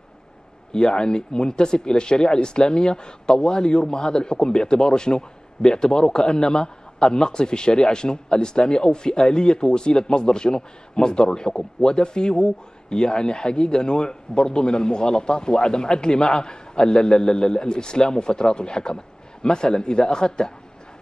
يعني منتسب إلى الشريعة الإسلامية طوال يرمى هذا الحكم باعتباره شنو؟ باعتباره كأنما النقص في الشريعة شنو؟ الإسلامية أو في آلية ووسيلة مصدر شنو؟ مصدر الحكم. وده فيه يعني حقيقة نوع برضو من المغالطات وعدم عدل مع ال ال ال ال الإسلام وفتراته الحكمة. مثلا إذا أخذت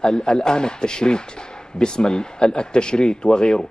ال الآن التشريد باسم ال- ال- التشريد وغيره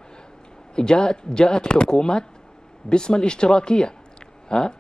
جاءت جاءت حكومات باسم الاشتراكية ها؟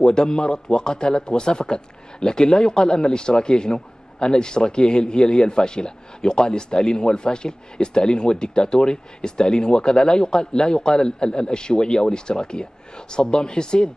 ودمرت وقتلت وسفكت. لكن لا يقال أن الاشتراكية شنو؟ أن الاشتراكية هي هي الفاشلة. يقال ستالين هو الفاشل ستالين هو الدكتاتوري ستالين هو كذا. لا يقال لا يقال ال- ال- ال- الشيوعية أو الاشتراكية. صدام حسين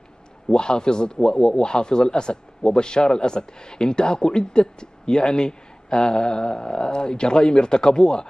وحافظ وحافظ الأسد وبشار الأسد. انتهكوا عدة يعني آه، جرائم ارتكبوها.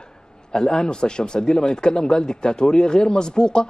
الآن أستاذ شمس الدين لما نتكلم قال ديكتاتورية غير مسبوقة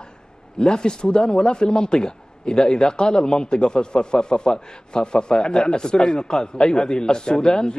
لا في السودان ولا في المنطقة. إذا إذا قال المنطقة ف ف ف ف ف ف ف هذه ال- السودان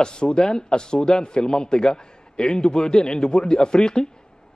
السودان السودان في المنطقة عنده بعدين عنده بعد أفريقي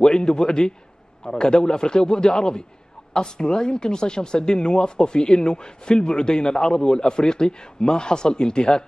وعنده بعد عربي. كدولة أفريقية وبعد عربي. اصله لا يمكن أستاذ شمس الدين نوافقه في إنه في البعدين العربي والأفريقي ما حصل انتهاك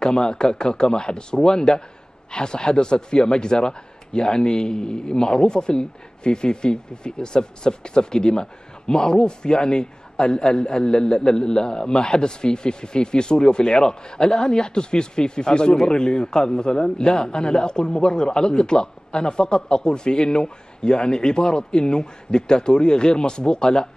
كما كما حدث. رواندا حدثت فيها مجزرة يعني معروفة في في في في, في سف سفك سفك دماء. معروف يعني ال ال ال ال ال ال ما حدث في في في في, سوريا وفي العراق. الآن يحدث في في في, في هذا سوريا. يبرر للانقاذ مثلا؟ لا أنا لا أقول مبرر على الإطلاق. أنا فقط أقول في إنه يعني عبارة إنه دكتاتوريه غير مسبوقة لا.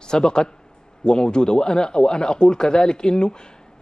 سبقت وموجودة. وأنا وأنا أقول كذلك إنه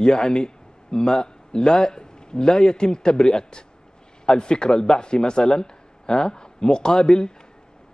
يعني ما لا لا يتم تبرئة الفكر البعثي مثلا ها مقابل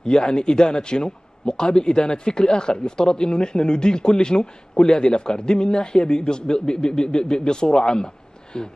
يعني إدانة شنو؟ مقابل إدانة فكر آخر. يفترض إنه نحن ندين كل شنو؟ كل هذه الأفكار. دي من ناحية ب- ب- ب- ب- ب- ب- بصورة عامة.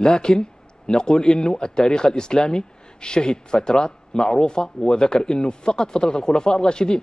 لكن نقول إنه التاريخ الإسلامي شهد فترات معروفة وذكر إنه فقط فترة الخلفاء الراشدين.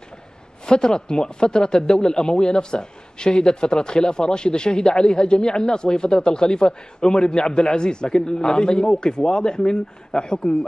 فترة م- فترة الدولة الأموية نفسها. شهدت فترة خلافة راشدة شهد عليها جميع الناس وهي فترة الخليفة عمر بن عبد العزيز. لكن لديه. موقف واضح من حكم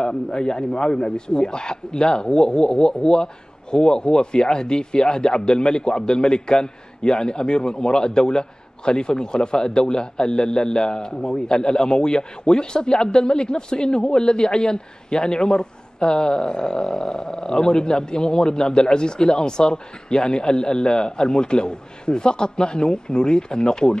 يعني معاوية بن أبي سفيان. لا هو هو هو هو هو هو في عهدي في عهد عبد الملك وعبد الملك كان يعني أمير من أمراء الدولة خليفة من خلفاء الدولة ال ال ال الأموية. ال- الأموية. ويحسب لعبد الملك نفسه إنه هو الذي عين يعني عمر آه عمر بن عبد عمر بن عبد العزيز إلى أن صار يعني ال- ال- الملك له. فقط نحن نريد أن نقول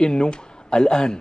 إنه الآن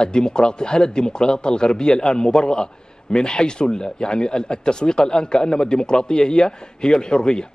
الديمقراطية هل الديمقراطية الغربية الآن مبرأة من حيث يعني ال- التسويق الآن كأنما الديمقراطية هي هي الحرية؟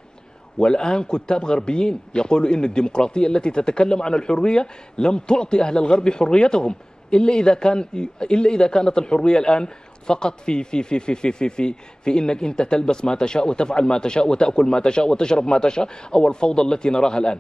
والآن كتاب غربيين يقولوا إن الديمقراطية التي تتكلم عن الحرية لم تعطي أهل الغرب حريتهم إلا إذا كان إلا إذا كانت الحرية الآن فقط في في في في في في في, في إنك أنت تلبس ما تشاء وتفعل ما تشاء وتأكل ما تشاء وتشرب ما تشاء أو الفوضى التي نراها الآن.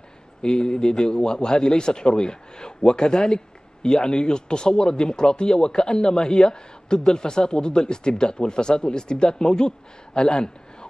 وهذه ليست حرية. وكذلك يعني تصور الديمقراطية وكأنما هي ضد الفساد وضد الاستبداد والفساد والاستبداد موجود الآن.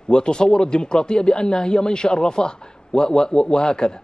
وتصور الديمقراطية بأنها هي منشأ الرفاه وهكذا.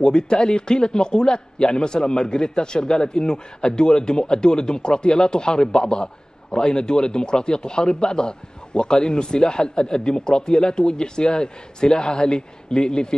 وبالتالي قيلت مقولات يعني مثلا مارغريت تاتشر قالت إنه الدول الديمو الدول الديمقراطية لا تحارب بعضها. رأينا الدول الديمقراطية تحارب بعضها. وقال إنه السلاح ال- الديمقراطية لا توجه سلاح- سلاحها في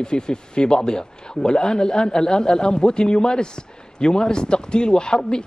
في في في بعضها. والآن الآن الآن الآن بوتين يمارس يمارس تقتيل وحرب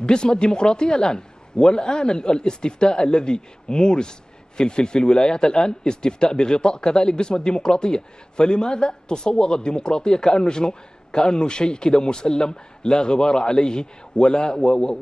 باسم الديمقراطية الآن. والآن ال- الاستفتاء الذي مورس في في في الولايات الآن استفتاء بغطاء كذلك باسم الديمقراطية. فلماذا تصوغ الديمقراطية كأنه شنو؟ كأنه شيء كده مسلم لا غبار عليه ولا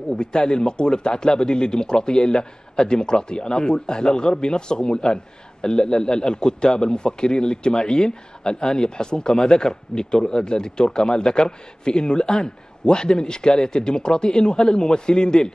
وبالتالي المقولة بتاعت لا بديل للديمقراطية إلا الديمقراطية. أنا أقول أهل الغرب نفسهم الآن ال- ال- ال- الكتاب المفكرين الاجتماعيين الآن يبحثون كما ذكر دكتور الدكتور كمال ذكر في إنه الآن واحدة من اشكاليات الديمقراطية إنه هل الممثلين ديل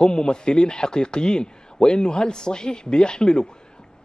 هم ممثلين حقيقيين وإنه هل صحيح بيحملوا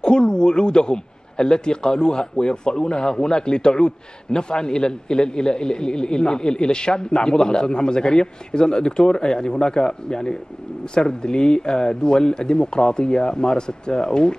كل وعودهم التي قالوها ويرفعونها هناك لتعود نفعا إلى ال إلى ال إلى إلى إلى, إلى, نعم. إلى, الشعب نعم وضح لا. الاستاذ محمد زكريا اذا دكتور يعني هناك يعني سرد لدول ديمقراطية مارست أو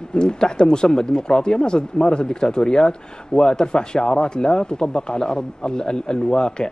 تحت مسمى الديمقراطية مارست- مارست ديكتاتوريات وترفع شعارات لا تطبق على أرض ال ال الواقع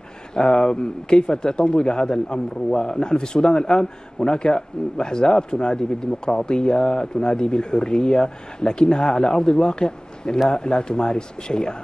كيف تنظر إلى هذا الأمر ونحن في السودان الآن هناك أحزاب تنادي بالديمقراطية تنادي بالحرية لكنها على أرض الواقع لا لا تمارس شيئا.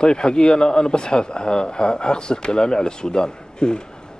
طيب حقيقة أنا أنا بس حقصر كلامي على السودان.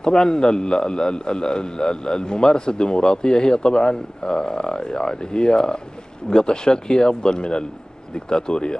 طبعا ال- ال- ال- ال- ال- ال- الممارسة الديمقراطية هي طبعا آه، يعني هي قطع شك هي أفضل من الدكتاتورية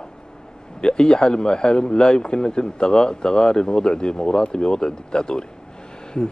بأي حال من الأحوال لا يمكن تغا- تقارن وضع ديمقراطي بوضع دكتاتوري.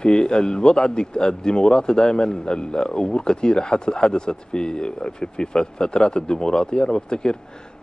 في الوضع الديمقراطي دائما الأمور كثيرة حت- حدثت في في فترات الديمقراطية. أنا بفتكر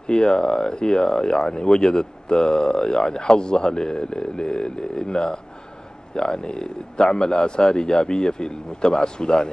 هي هي يعني وجدت آه، يعني حظها ل- ل- ل- لأنها يعني تعمل آثار إيجابية في المجتمع السوداني.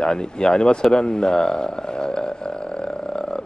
يعني يعني مثلا آه،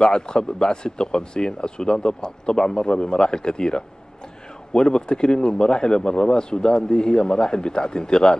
بعد خب بعد 56 السودان طبعا طبعا مر بمراحل كثيرة. وأنا بفتكر إنه المراحل اللي مر بها السودان دي هي مراحل بتاعت انتقال.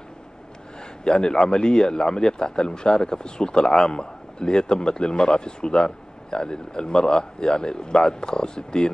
يعني العملية العملية بتاعت المشاركة في السلطة العامة اللي هي تمت للمرأة في السودان. يعني المرأة يعني بعد 65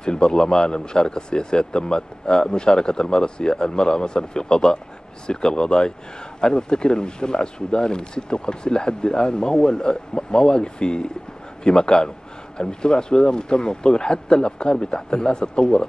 في البرلمان المشاركة السياسية تمت آه، مشاركة المرأة السيا- المرأة مثلا في القضاء في السلك القضائي أنا بفتكر المجتمع السوداني من 56 لحد الآن ما هو ما واقف في في مكانه المجتمع السوداني مجتمع متطور حتى الأفكار بتاعت الناس اتطورت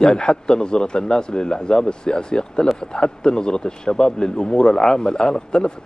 يعني. حتى نظرة الناس للأحزاب السياسية اختلفت حتى نظرة الشباب للأمور العامة الآن اختلفت.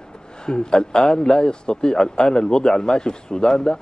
الآن لا يستطيع الآن الوضع الماشي في السودان ده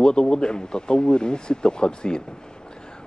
هو ده وضع متطور من 56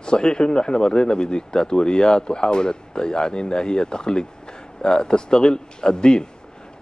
صحيح إنه إحنا مرينا بديكتاتوريات وحاولت يعني إنها هي تخلق آه، تستغل الدين.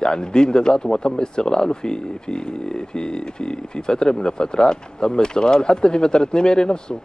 يعني الدين ده ذاته ما تم استغلاله في في في في في فترة من الفترات تم استغلاله حتى في فترة نميري نفسه.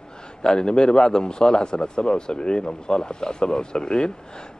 يعني نميري بعد المصالحة سنة 77 المصالحه بتاع 77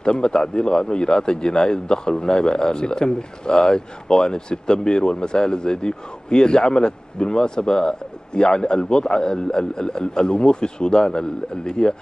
تم تعديل قانون الاجراءات الجنائيه دخلوا النائب ال- سبتمبر. آه، قوانين سبتمبر والمسائل زي دي. وهي دي عملت بالمناسبة يعني الوضع ال ال ال ال الأمور في السودان ال- اللي هي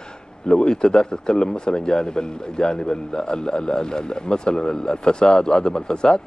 لو أنت دار تتكلم مثلا جانب ال جانب ال ال ال ال ال مثلا ال- الفساد وعدم الفساد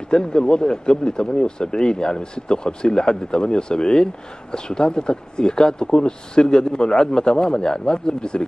بتلقى الوضع قبل 78 يعني من 56 لحد 78 السودان يكاد تكون السرقة دي منعدمة تماما يعني ما في زول بيسرق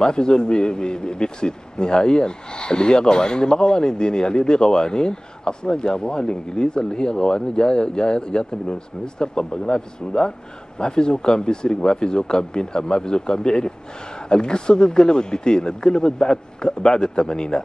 ما في زول بي بي بي- بيفسد نهائيا اللي هي قوانين ما قوانين دينية اللي دي قوانين أصلا جابوها الإنجليز اللي هي قوانين جاية جاتنا من الويستمنستر طبقناها في السودان. ما في زول كان بيسرق ما في زول كان بينهب ما في زول كان بيعرف. القصة دي اتقلبت بتين اتقلبت بعد بعد الثمانينات.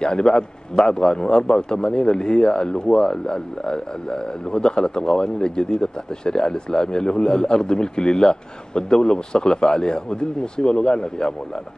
يعني بعد بعد قانون 84 اللي هي اللي هو ال- ال- ال- اللي هو دخلت القوانين الجديدة تحت الشريعة الإسلامية اللي هو الأرض ملك لله والدولة مستخلفة عليها. ودي المصيبة اللي وقعنا فيها مولانا.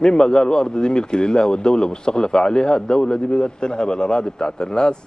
مما قالوا الأرض دي ملك لله والدولة مستخلفة عليها. الدولة دي بقت تنهب الأراضي بتاعت الناس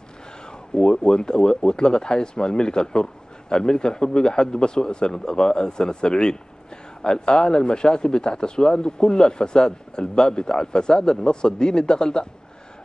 واتلغت حاجة اسمها الملك الحر. الملك الحر بقى حده بس سنة غا- سنة 70 الآن المشاكل بتاعت السودان دي كل الفساد الباب بتاع الفساد النص الديني دخل ده.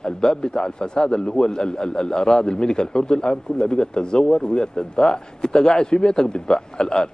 الباب بتاع الفساد اللي هو ال ال ال الأراضي الملك الحر دي الآن كلها بقت تتزور وبقت تتباع. انت قاعد في بيتك بتباع الآن.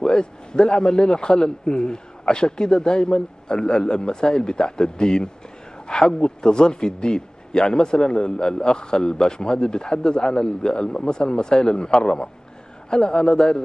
كويس ده اللي عمل لنا الخلل. عشان كده دايما ال- ال- المسائل بتاعت الدين حقه تظل في الدين. يعني مثلا ال- الأخ الباشمهندس بيتحدث عن مثلا المسائل المحرمة. أنا أنا داير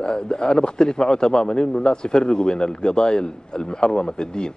أنا بختلف معه تماما إنه الناس يفرقوا بين القضايا المحرمة في الدين.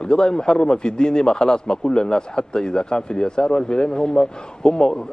القضايا المحرمة في الدين دي ما خلاص ما كل الناس حتى إذا كان في اليسار ولا في اليمين هم هم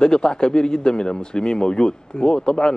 ده قطاع كبير جدا من المسلمين موجود هو طبعا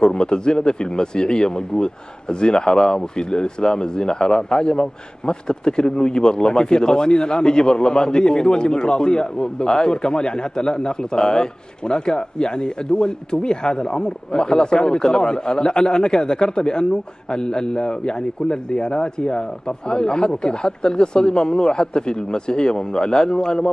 حرمة الزنا ده في المسيحية موجود الزنا حرام وفي الإسلام الزنا حرام حاجة ما ما تفتكر إنه يجي برلمان في قوانين الآن يجي برلمان في دول كله. دكتور. كمال يعني حتى لا نخلط آي. الاراء هناك يعني دول تبيح هذا الأمر ما خلاص أنا بتكلم. عن- أنا- لا لانك ذكرت بأنه ال ال يعني كل الديانات هي ترفض أي الأمر حتى القصة دي ممنوعه حتى في المسيحية ممنوعه لأنه أنا ما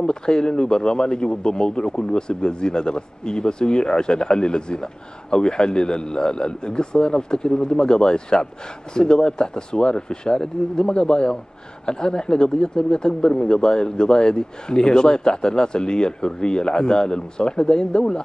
متخيل إنه برلمان يجي بموضوع كله بس يبقى الزنا ده بس. يجي بس يجي عشان يحلل الزنا أو يحلل ال- ال- ال- القصة أنا بفتكر إنه دي ما قضايا الشعب. بس القضايا بتاعت السواري في الشارع دي, دي ما قضاياهم الآن إحنا قضيتنا بقت أكبر من قضايا القضايا دي. القضايا؟ بتاعت الناس اللي هي الحرية العدالة المساواة. إحنا دايرين دولة.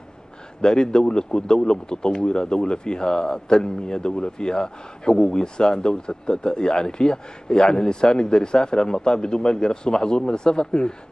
دايرين دولة تكون دولة متطورة دولة فيها تنمية دولة فيها حقوق إنسان دولة يعني فيها يعني الإنسان يقدر يسافر المطار بدون ما يلقى نفسه محظور من السفر.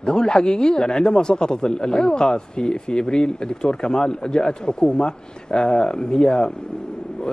دولة حقيقية. يعني عندما سقطت ال- الإنقاذ في في إبريل الدكتور كمال جاءت حكومة آه، هي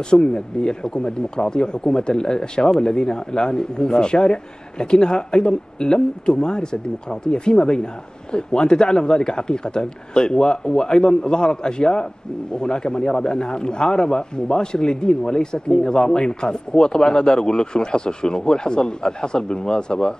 سميت بالحكومة الديمقراطية وحكومة ال- الشباب الذين الآن هم في نعم. الشارع لكنها أيضا لم تمارس الديمقراطية فيما بينها. طيب. وأنت تعلم ذلك حقيقة طيب. و وأيضا ظهرت أشياء وهناك من يرى بأنها محاربة مباشر للدين وليست لنظام هو- الانقاذ هو طبعا أنا داير أقول لك شنو الحصل شنو هو الحصل الحصل بالمناسبة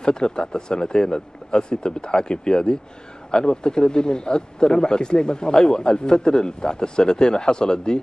الفترة بتاعت السنتين الأسي أنت بتحاكم فيها دي أنا بفتكر دي من أكثر أنا بحكي لك بس ما أيوه بحكي. الفترة اللي بتاعت السنتين اللي حصلت دي.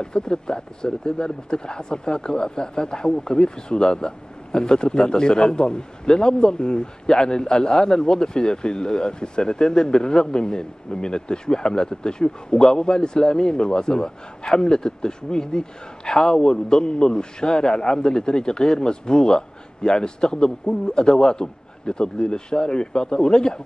الفترة بتاعت السنتين ده أنا بفتكر حصل فيها ك- فيها, تحول كبير في السودان ده. الفترة بتاعت السنتين للأفضل. للأفضل. مم. يعني ال- الآن الوضع في في في السنتين دول بالرغم من من التشويه حملات التشويه. وقاموا بها الاسلاميين بالمناسبة. حملة التشويه دي حاولوا ضللوا الشارع العام ده لدرجة غير مسبوقه يعني استخدموا كل أدواتهم لتضليل الشارع وإحباطه ونجحوا.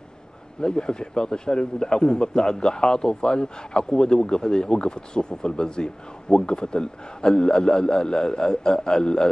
نجحوا في إحباط الشارع الحكومة بتاعت قحاطه وفاشل الحكومة دي وقفت وقفت صفوف البنزين وقفت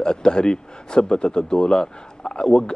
التهريب ثبتت الدولار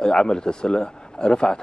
عملت السلاح رفعت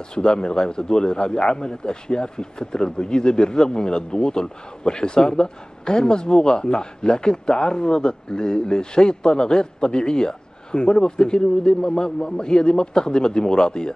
السودان من غايمه الدول الإرهابية عملت أشياء في الفترة الوجيزه بالرغم من الضغوط والحصار ده غير مسبوقة. لكن تعرضت لشيطنة غير طبيعية. وأنا بفتكر ما ما هي دي ما بتخدم الديمقراطية.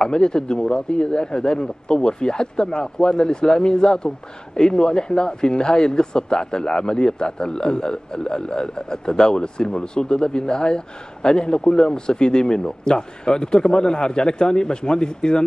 عملية الديمقراطية دي إحنا دايرين نتطور فيها حتى مع إخواننا الإسلاميين ذاتهم إنه نحن في النهاية القصة بتاعت العملية بتاعت ال- ال- ال- ال- ال- التداول السلمي والسلطه ده في النهاية ان إحنا كلنا مستفيدين منه. نعم. دكتور كمال أنا هرجع لك ثاني باشمهندس اذا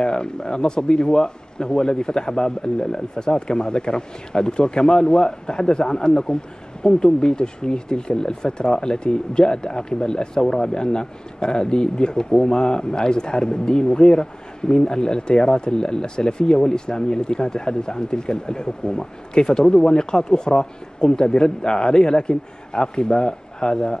النص الديني هو هو الذي فتح باب ال- ال- الفساد كما ذكر الدكتور كمال وتحدث عن أنكم قمتم بتشويه تلك الفترة التي جاءت عقب الثورة بأن آه، دي دي حكومة عايزة تحارب الدين وغيرها من ال- التيارات ال- السلفية والإسلامية التي كانت تتحدث عن تلك ال- الحكومة. كيف ترد؟ ونقاط أخرى قمت برد عليها لكن عقب هذا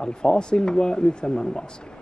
الفاصل ومن ثم نواصل.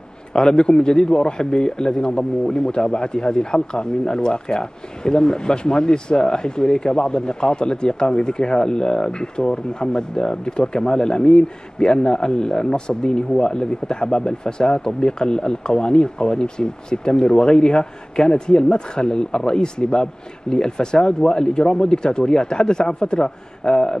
أهلا بكم من جديد وأرحب بالذين انضموا لمتابعة هذه الحلقة من الواقعه. إذا باشمهندس احلت إليك بعض النقاط التي قام بذكرها الدكتور محمد الدكتور كمال الأمين بأن النص الديني هو الذي فتح باب الفساد، تطبيق ال- القوانين قوانين سبتمبر وغيرها كانت هي المدخل الرئيس لباب للفساد والإجرام والدكتاتوريات، تحدث عن فترة آه،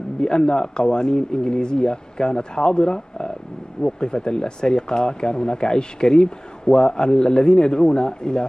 بأن قوانين إنجليزية كانت حاضرة آه، وقفت السرقة، كان هناك عيش كريم والذين يدعون إلى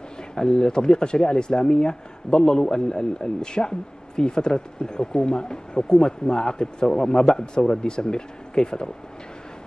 تطبيق الشريعة الإسلامية ضللوا ال- ال- الشعب في فترة الحكومة حكومة ما عقب ثورة ما بعد ثورة ديسمبر، كيف ترى؟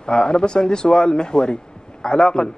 آه، أنا بس عندي سؤال محوري علاقة م.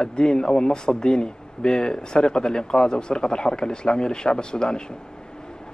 الدين أو النص الديني بسرقة الإنقاذ أو سرقة الحركة الإسلامية للشعب السوداني شنو؟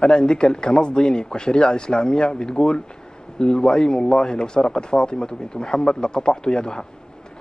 أنا عندي كنص ديني كشريعة إسلامية بتقول وأيم الله لو سرقت فاطمة بنت محمد لقطعت يدها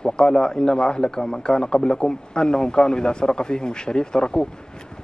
وقال إنما أهلك من كان قبلكم أنهم كانوا إذا سرق فيهم الشريف تركوه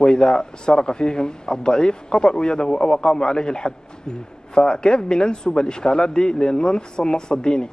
وإذا سرق فيهم الضعيف قطعوا يده أو أقاموا عليه الحد. فكيف بننسب الإشكالات دي لنفس النص الديني؟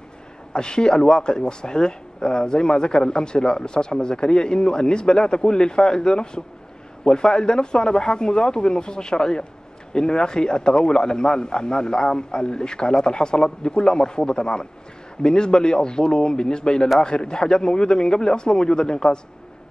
الشيء الواقعي والصحيح آه، زي ما ذكر الأمثلة الأستاذ محمد زكريا إنه النسبة لا تكون للفاعل ده نفسه. والفاعل ده نفسه أنا بحاكمه ذاته بالنصوص الشرعية. إنه يا أخي التغول على المال المال العام الإشكالات اللي حصلت دي كلها مرفوضة تماما. بالنسبة للظلم بالنسبة إلى الآخر دي حاجات موجودة من قبل أصلا وجود الإنقاذ.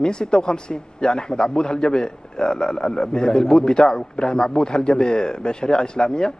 من 56 يعني أحمد عبود هل جاب ال- ال- ال- بالبود. بتاعه إبراهيم عبود هل جاب بشريعة إسلامية؟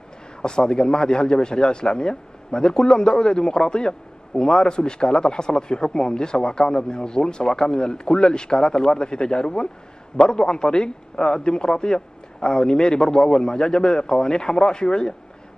الصادق المهدي هل جاب شريعة إسلامية؟ ما دول كلهم دعوا لديمقراطية ومارسوا الإشكالات اللي حصلت في حكمهم دي سواء كانت من الظلم سواء كان من كل الإشكالات الواردة في تجاربهم برضو عن طريق آه، الديمقراطية. آه، نيميري برضو أول ما جاء جاب قوانين حمراء شيوعية.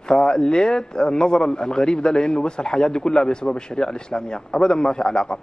فليه النظر الغريب ده لأنه بس الحاجات دي كلها بسبب الشريعة الإسلامية. ابدا ما في علاقة.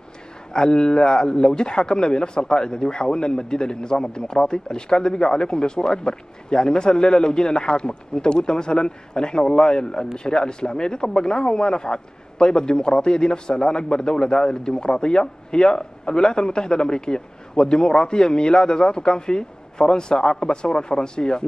لو جيت حكمنا بنفس القاعدة دي وحاولنا نمددها للنظام الديمقراطي الإشكال ده بقى عليكم بصورة أكبر. يعني مثلا ليله لو جينا نحاكمك أنت قلت مثلا إن إحنا والله ال- الشريعة الإسلامية دي طبقناها وما نفعت. طيب الديمقراطية دي نفسها الآن أكبر دولة داعيه للديمقراطيه هي الولايات المتحدة الأمريكية. والديمقراطية ميلاد ذاته كان في فرنسا عقب الثورة الفرنسية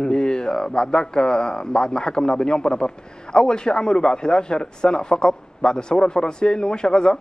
بعد ذاك بعد ما حكم نابليون بونابرت. أول شيء عملوا بعد 11 سنة فقط بعد الثورة الفرنسية إنه مشى غزا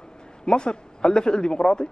مصر هل ده فعل ديمقراطي؟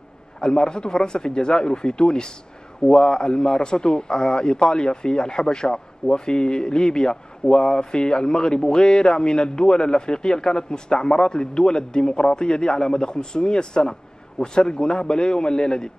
المارسته فرنسا في الجزائر وفي تونس والمارسته آه، إيطاليا في الحبشة وفي ليبيا وفي المغرب وغيرها من الدول الأفريقية اللي كانت مستعمرات للدول الديمقراطية دي على مدى 500 سنة. وسرقوا نهبه ليوم الليلة دي.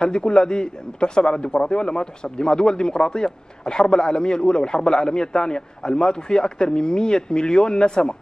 هل دي كلها دي تحسب على الديمقراطية ولا ما تحسب؟ دي ما دول ديمقراطية. الحرب العالمية الأولى والحرب العالمية الثانية الماتوا فيها أكثر من 100 مليون نسمة.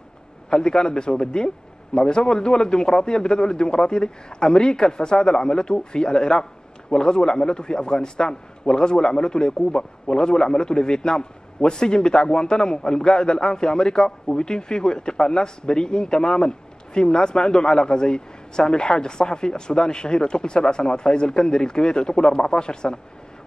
هل دي كانت بسبب الدين؟ ما بسبب الدول الديمقراطية اللي بتدعو للديمقراطية دي. أمريكا الفساد اللي عملته في العراق والغزو اللي عملته في أفغانستان والغزو اللي عملته لكوبا والغزو اللي عملته لفيتنام. والسجن بتاع غوانتنامو القاعد الآن في أمريكا وبيتم فيه اعتقال ناس بريئين تماما. في ناس ما عندهم علاقة زي سامي الحاج الصحفي السوداني الشهير اعتقل سبع سنوات فايز الكندري الكويتي اعتقل 14 سنة.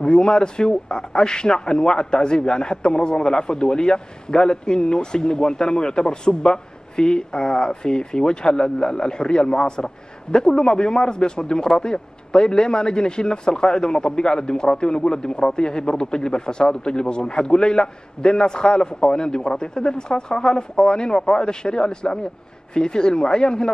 وبيمارس فيه أشنع أنواع التعذيب يعني حتى منظمة العفو الدولية قالت إنه سجن غوانتنامو يعتبر سبة في آه، في في وجه ال- ال- الحرية المعاصرة. ده كله ما بيمارس باسم الديمقراطية. طيب ليه ما نجي نشيل نفس القاعدة ونطبقها على الديمقراطية ونقول الديمقراطية هي برضه بتجلب الفساد وبتجلب الظلم؟ حتقول لي لا ده الناس خالفوا قوانين الديمقراطية. ده الناس خالفوا قوانين وقواعد الشريعة الإسلامية. في فعل معين هنا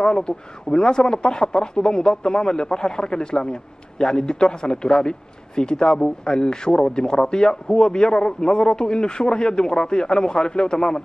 غلطوا. وبالمناسبة أنا الطرح اللي طرحته ده مضاد تماما لطرح الحركة الإسلامية. يعني الدكتور حسن الترابي في كتابه الشورى والديمقراطية هو بيرى نظرته انه الشورى هي الديمقراطية. أنا مخالف له تماما.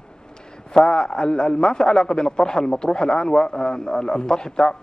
فما في علاقة بين الطرح المطروح الآن والطرح بتاع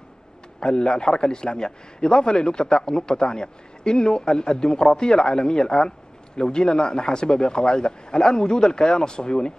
ال- الحركة الإسلامية. إضافة لنقطه نقطة ثانية. إنه ال- الديمقراطية العالمية الآن لو جينا نحاسبها بقواعدها الآن وجود الكيان الصهيوني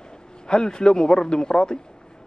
هل له مبرر ديمقراطي؟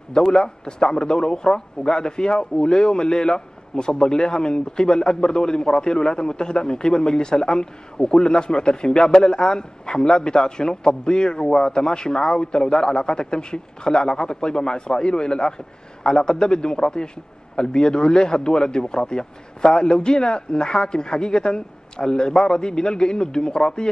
دولة تستعمر دولة أخرى وقاعدة فيها وليوم الليلة مصدق لها من قبل أكبر دولة ديمقراطية الولايات المتحدة من قبل مجلس الأمن وكل الناس معترفين بها. بل الآن حملات بتاعت شنو؟ تطبيع وتماشي معاه وانت لو دار علاقاتك تمشي تخلي علاقاتك طيبة مع إسرائيل وإلى الآخر. علاقة ده بالديمقراطيه شنو؟ اللي بيدعو لها الدول الديمقراطية. فلو جينا نحاكم حقيقة العبارة دي بنلقى إنه الديمقراطية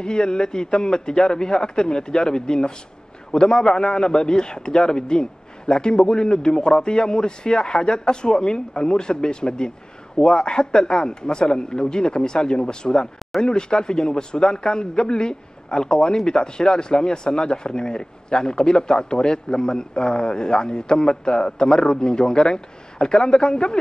هي التي تم التجارة بها أكثر من التجارة بالدين نفسه. وده ما معناه أنا ببيح التجاره بالدين. لكن بقول إنه الديمقراطية مورس فيها حاجات أسوأ من المورست باسم الدين. وحتى الآن مثلا لو جينا كمثال جنوب السودان انه الإشكال في جنوب السودان كان قبل القوانين بتاعت الشريعة الإسلامية السنة جعفر نميري يعني القبيلة بتاعت توريت لما آه يعني تم التمرد من جون جرن الكلام ده كان قبل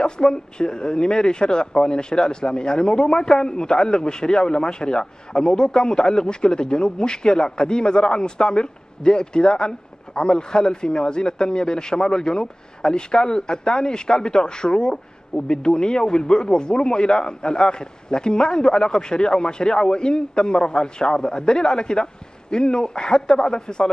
أصلا نميري يشرع قوانين الشريعة الإسلامية. يعني الموضوع ما كان متعلق بالشريعة ولا ما شريعة. الموضوع كان متعلق مشكلة الجنوب مشكلة قديمة زرعها المستعمر دي ابتداء عمل خلل في موازين التنمية بين الشمال والجنوب. الإشكال الثاني إشكال بتاع الشعور وبالدونيه وبالبعد والظلم وإلى الآخر. لكن ما عنده علاقة بشريعة وما شريعة وإن تم رفع الشعار ده. الدليل على كده إنه حتى بعد انفصال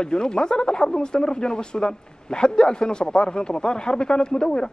الجنوب ما زالت الحرب مستمرة في جنوب السودان. لحد 2017 2018 الحرب كانت مدورة.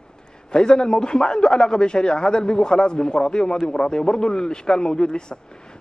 فاذا الموضوع ما عنده علاقة بشريعة. هذا اللي بيقول خلاص ديمقراطية وما ديمقراطية. وبرضه الإشكال موجود لسه.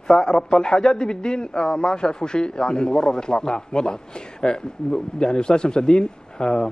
فربط الحاجات دي بالدين آه ما شايفه شيء يعني مبرر اطلاقا. نعم وضعت آه يعني أستاذ شمس الدين آه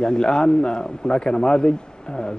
يعني الآن هناك نماذج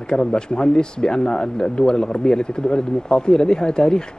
ذكر الباشمهندس بأن الدول الغربية التي تدعو للديمقراطيه لديها تاريخ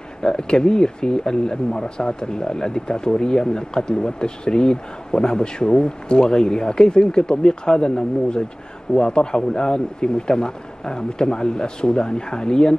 كبير في الممارسات الدكتاتوريه من القتل والتشريد ونهب الشعوب وغيرها، كيف يمكن تطبيق هذا النموذج وطرحه الآن في مجتمع مجتمع السوداني حاليا؟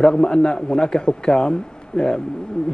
برغم أن هناك حكام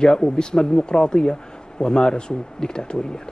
جاءوا باسم الديمقراطية ومارسوا دكتاتوريات.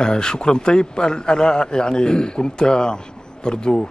آه شكرا طيب أنا يعني كنت برضو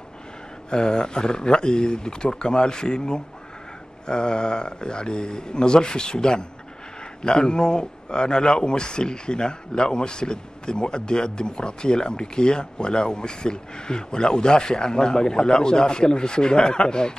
آه الرأي الدكتور كمال في إنه آه يعني نظل في السودان لأنه أنا لا أمثل هنا لا أمثل الديمقراطية الأمريكية ولا أمثل ولا أدافع عنها ولا أدافع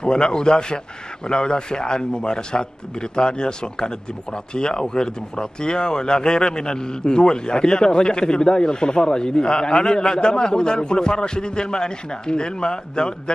ولا أدافع ولا أدافع عن ممارسات بريطانيا سواء كانت ديمقراطية أو غير ديمقراطية ولا غيرها من الدول. يعني لكنك رجعت في البداية للخلفاء الراشدين. يعني أنا لا ده ما هو ده الخلفاء الراشدين ديل ما نحن ديل ما ده, ده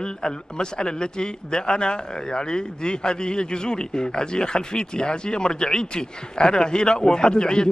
المسألة التي ده أنا يعني دي هذه هي جذوري. هذه هي خلفيتي هذه هي مرجعيتي. أنا هنا ومرجعية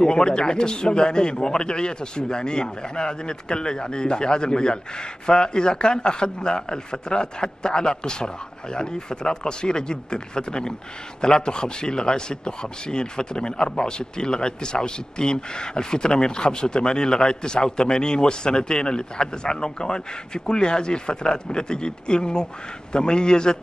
ومرجعية السودانيين ومرجعية مرجعيه السودانيين نعم. فإحنا قاعدين نتكلم يعني نعم. في هذا المجال فإذا كان أخذنا الفترات حتى على قصرها يعني فترات قصيرة جدا الفترة من 53 لغاية 56 الفترة من 64 لغاية 69 الفترة من 85 لغاية 89 والسنتين اللي تحدث عنهم كمان في كل هذه الفترات بنتجد إنه تميزت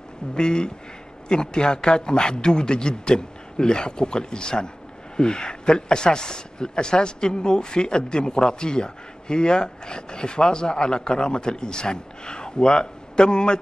بانتهاكات محدودة جدا لحقوق الإنسان ده الأساس الاساس إنه في الديمقراطية هي حفاظها على كرامة الإنسان. وتمت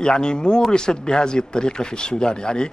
يعني مورست بهذه الطريقة في السودان. يعني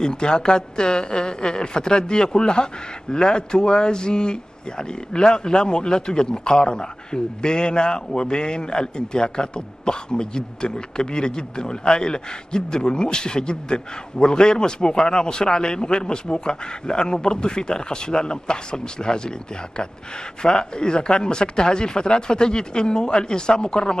انتهاكات الفترات دي كلها لا توازي يعني لا لا لا توجد مقارنة بين وبين الانتهاكات الضخمة جدا والكبيرة جدا والهائلة جدا والمؤسفة جدا والغير مسبوقة. أنا مصر على انه غير مسبوقة لأنه برضه في تاريخ السودان لم تحصل مثل هذه الانتهاكات. فإذا كان مسكت هذه الفترات فتجد إنه الإنسان مكرم.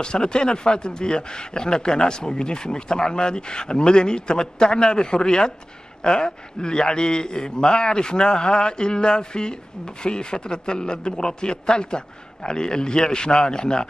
السنتين الفاتن دي إحنا كناس موجودين في المجتمع المدني المدني تمتعنا بحريات؟ يعني ما عرفناها إلا في في فترة الديمقراطية الثالثة. يعني اللي هي عشناها نحن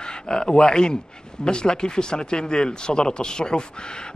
واعين. بس لكن في السنتين دي صدرت الصحف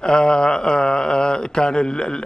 آآ آآ كان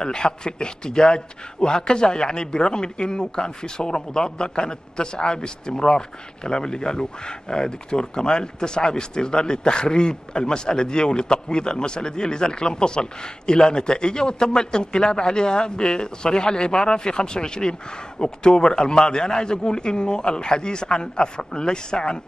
الحق في الاحتجاج. وهكذا يعني بالرغم من إنه كان في ثوره مضادة كانت تسعى باستمرار الكلام اللي قاله دكتور كمال تسعى باستمرار لتخريب المسألة دي ولتقويض المسألة دي. لذلك لم تصل إلى نتائج وتم الانقلاب عليها بصريح العبارة في 25 أكتوبر الماضي. أنا عايز أقول إنه الحديث عن أفر... ليس عن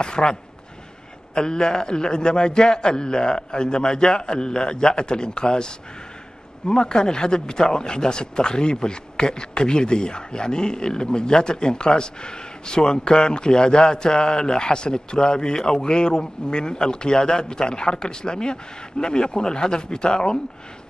أفراد. عندما جاء عندما جاء جاءت الإنقاذ ما كان الهدف بتاعهم إحداث التخريب الكبير دي. يعني لما جاءت الإنقاذ سواء كان قياداته لحسن الترابي أو غيره من القيادات بتاع الحركة الإسلامية لم يكن الهدف بتاعهم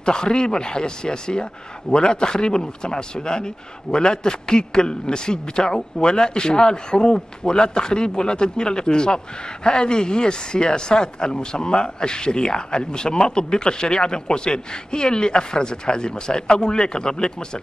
تخريب الحياة السياسية ولا تخريب المجتمع السوداني ولا تفكيك النسيج بتاعه ولا إشعال حروب ولا تخريب ولا تدمير الاقتصاد. هذه هي السياسات المسمى الشريعة المسمى تطبيق الشريعة بين قوسين. هي اللي أفرزت هذه المسائل. أقول لك أضرب لك مثل.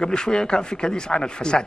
قبل شوية كان في حديث عن الفساد.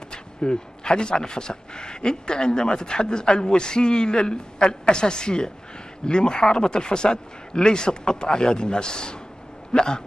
حديث عن الفساد. أنت عندما تتحدث الوسيلة الأساسية لمحاربة الفساد ليست قطع ايادي الناس. لا.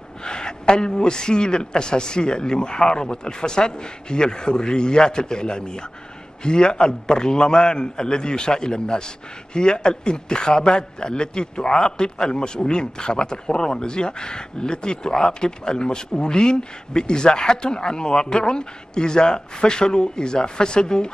الوسيله الأساسية لمحاربة الفساد هي الحريات الإعلامية هي البرلمان الذي يسائل الناس هي الانتخابات التي تعاقب المسؤولين انتخابات الحرة والنزيهة التي تعاقب المسؤولين بإزاحتهم عن مواقعهم إذا فشلوا إذا فسدوا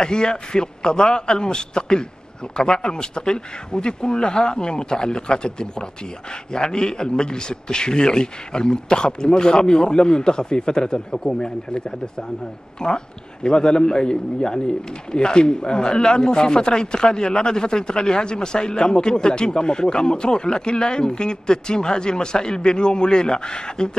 هي في القضاء المستقل. القضاء المستقل ودي كلها من متعلقات الديمقراطية. يعني المجلس التشريعي المنتخب لماذا لم. لم ينتخب في فترة الحكومة يعني التي تحدثت عنها؟ آه. لماذا لم يعني يتم آه، لأنه في فترة انتقالية. لأن هذه فترة انتقالية. هذه المسائل لا يمكن تتم. كان مطروح. كان مطروح لكن لا يمكن تتم هذه المسائل بين يوم وليلة. انت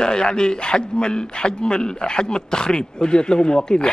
يعني حجم ال حجم ال حجم التخريب. حددت له مواقيت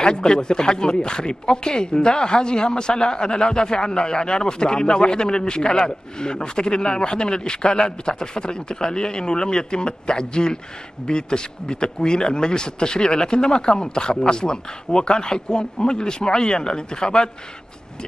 حجم التخريب. أوكي ده هذه مسألة أنا لا ادافع عنها. يعني أنا بفتكر إنها واحدة من المشكلات أنا بفتكر إنها واحدة من الإشكالات بتاعت الفترة الانتقالية إنه لم يتم التعجيل بتش... بتكوين المجلس التشريعي لكن ده ما كان منتخب أصلا. هو كان حيكون مجلس معين للانتخابات.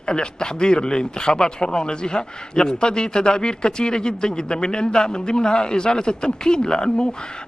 التحضير لانتخابات حرة ونزيهة يقتضي تدابير كثيرة جدا جدا من عندها من ضمنها إزالة التمكين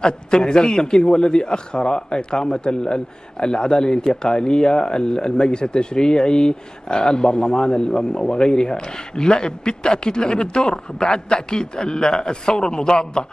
التمكين يعني ذلك التمكين هو الذي أخر إقامة ال- ال- العدالة الانتقالية ال- المجلس التشريعي آه، البرلمان ال- وغيرها. لا بالتأكيد لعب الدور. بعد تأكيد ال- الثورة المضادة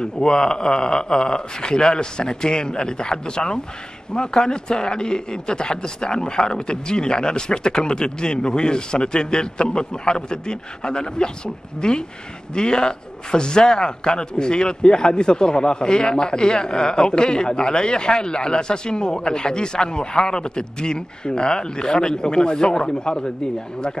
وفي خلال السنتين اللي تحدث عنهم ما كانت يعني انت تحدثت عن محاربة الدين يعني أنا سمعت كلمة الدين انه هي السنتين دي تمت محاربة الدين هذا لم يحصل. دي دي فزاعة كانت أثيرت. هي حديث الطرف الآخر هي ما حد هي يعني آه، okay. على أي حال على أساس إنه الحديث عن محاربة الدين آه، اللي خرج من الثورة. لمحاربة الدين يعني هناك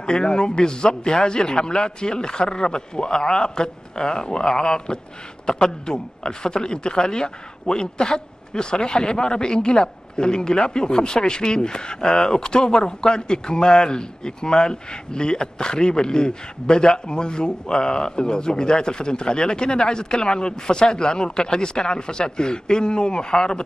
حملات. إنه بالضبط هذه الحملات هي اللي خربت وأعاقت آه، وأعاقت تقدم الفترة الانتقالية وانتهت بصريح العبارة بإنقلاب. الإنقلاب يوم 25 آه، أكتوبر هو كان إكمال إكمال للتخريب اللي بدأ منذ آه، منذ بداية الفترة الانتقالية. لكن أنا عايز أتكلم عن الفساد لأنه الحديث كان عن الفساد. إنه محاربة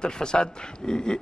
الفساد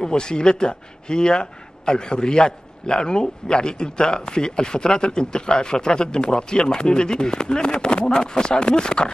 وسيلتها هي الحريات. لأنه يعني أنت في الفترات الانتقال الفترات الديمقراطية المحدودة دي لم يكن هناك فساد يذكر؟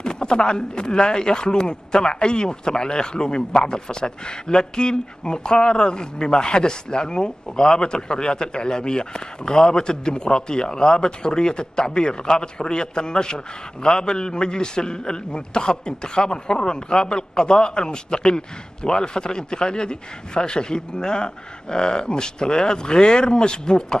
طبعا لا يخلو مجتمع أي مجتمع لا يخلو من بعض الفساد. لكن مقارن بما حدث لأنه غابت الحريات الإعلامية غابت الديمقراطية غابت حرية التعبير غابت حرية النشر غاب المجلس ال- المنتخب انتخابا حرا غاب القضاء المستقل. طوال الفترة الانتقالية دي فشهدنا آه، مستويات غير مسبوقة.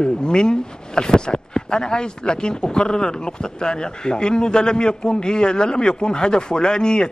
من الفساد. أنا عايز لكن أكرر النقطة الثانية نعم. إنه ده لم يكن هي لم يكن هدف ولا نية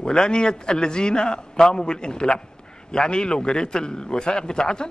ولا نية الذين قاموا بالانقلاب. يعني لو قريت الوثائق بتاعتهم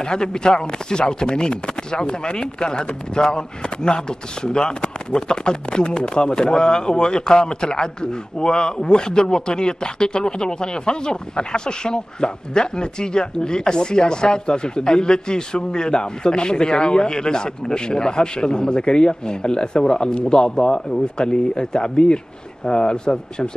الهدف بتاعهم 89 89 كان الهدف بتاعهم نهضة السودان وتقدمه إقامة العدل. و... وإقامة العدل ووحدة الوطنية تحقيق الوحدة الوطنية فانظر الحصل شنو نعم. ده نتيجة للسياسات أستاذ. التي سميت نعم الشريعة زكريا وهي ليست نعم من الشريعة وضحت شيء. محمد زكريا الثوره المضاده وفقا لتعبير آه، الأستاذ شمس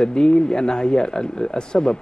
الدين بانها هي ال- السبب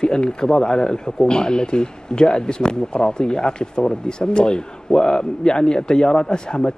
في الانقضاض على الحكومة التي جاءت باسم الديمقراطية عقب ثورة ديسمبر. طيب. ويعني التيارات أسهمت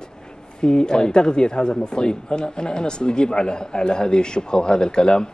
في طيب. تغذية هذا المفهوم. طيب. أنا أنا أنا سأجيب على على هذه الشبهة وهذا الكلام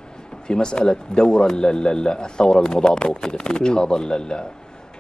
في مسألة دور ال- ال- ال- الثورة المضادة وكذا في إجهاض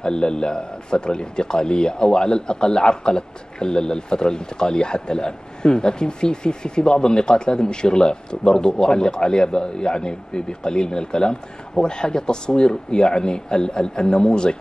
ال- ال- ال- ال- الفترة الانتقالية أو على الأقل عرقله ال- ال- الفترة الانتقالية حتى الآن. مم. لكن في في في في بعض النقاط لازم أشير لها. برضو. أعلق عليها يعني بقليل من الكلام. أول حاجة تصوير يعني ال- ال- النموذج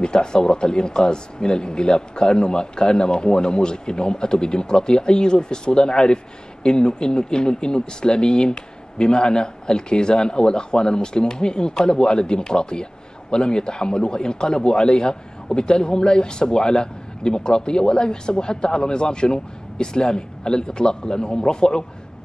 بتاع ثورة الإنقاذ من الانقلاب. كأنه ما كأنما هو نموذج إنهم أتوا بالديمقراطية أي زول في السودان عارف إنه إنه إنه إنه الإسلاميين بمعنى الكيزان أو الأخوان المسلمون هم انقلبوا على الديمقراطية. ولم يتحملوها انقلبوا عليها وبالتالي هم لا يحسبوا على ديمقراطية ولا يحسبوا حتى على نظام شنو؟ إسلامي على الإطلاق لأنهم رفعوا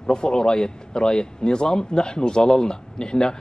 رفعوا راية راية نظام نحن ظللنا نحن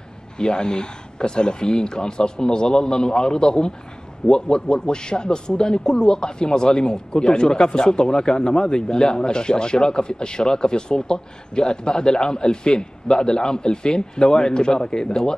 يعني كسلفيين كأنصار سنه ظللنا نعارضهم والشعب السوداني كله وقع في مظالمهم كنتم شركاء في. السلطة هناك نماذج لا هناك. الشراكة في الشراكة في السلطة جاءت بعد العام 2000 بعد العام 2000 دواعي إذا. دوا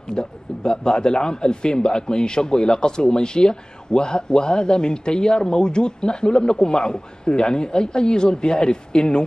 بعد العام 2000 بعد ما ينشقوا إلى قصر ومنشيه وه وهذا من تيار موجود نحن لم نكن معه م. يعني اي أي زول بيعرف إنه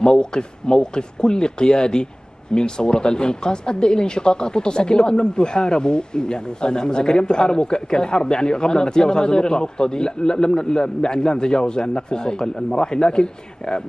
موقف موقف كل قيادي من ثوره الإنقاذ أدى إلى انشقاقات وتصدرات لكنكم لم تحاربوا يعني أنا- أنا- زكريا لم تحاربوا أنا- كالحرب يعني قبل أنا- ان نتجاوز أنا هذه النقطة دي. لا لا- لم يعني لا نتجاوز يعني نقفز. فوق المراحل لكن آه،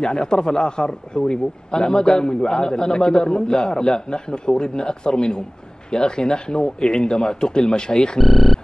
يعني الطرف الآخر حوربوا لأنه ما دار كانوا من دعاة أنا ما لا. لا نحن حوربنا أكثر منهم يا أخي نحن عندما اعتقل مشايخنا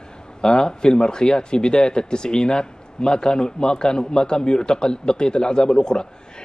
آه في المرخيات في بداية التسعينات ما كانوا ما كانوا ما كان بيعتقل بقية الأحزاب الأخرى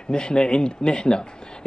نحن عند نحن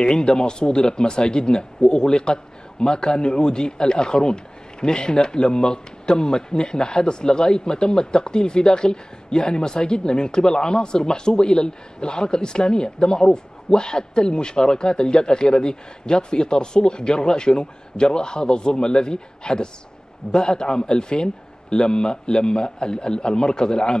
عندما صودرت مساجدنا وأغلقت ما كان نعودي الآخرون. نحن لما تمت نحن حدث لغاية ما تم التقتيل في داخل يعني مساجدنا من قبل عناصر محسوبة إلى الحركة الإسلامية. ده معروف. وحتى المشاركات اللي جات أخيرة دي جات في إطار صلح جراء شنو؟ جراء هذا الظلم الذي حدث. بعد عام 2000 لما لما ال- ال- المركز العام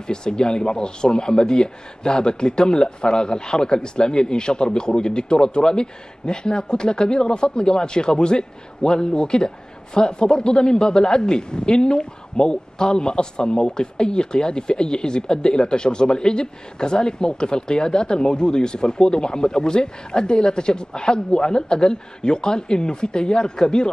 في السجان جماعة الصلح المحمدية ذهبت لتملأ فراغ الحركة الإسلامية اللي انشطر بخروج الدكتور الترابي نحن كتلة كبيرة رفضنا جماعة الشيخ أبو زيد وكده. فبرضه ده من باب العدل إنه مو طالما أصلا موقف أي قيادي في أي حزب أدى إلى تشرذم الحزب كذلك موقف القيادات الموجودة يوسف الكوده ومحمد أبو زيد أدى إلى تشرذم حقه على الأقل يقال إنه في تيار كبير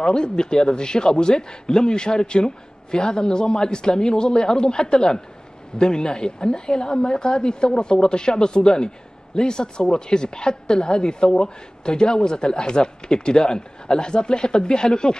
عريض بقيادة الشيخ أبو زيد لم يشارك شنو؟ في هذا النظام مع الإسلاميين وظل يعارضهم حتى الآن. ده من ناحيه، الناحية العامه يا أخي هذه الثورة ثورة الشعب السوداني. ليست ثورة حزب. حتى هذه الثورة تجاوزت الأحزاب ابتداء. الأحزاب لحقت بها لحوق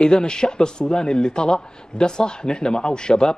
إذا الشعب السوداني اللي طلع ده صح نحن معه الشباب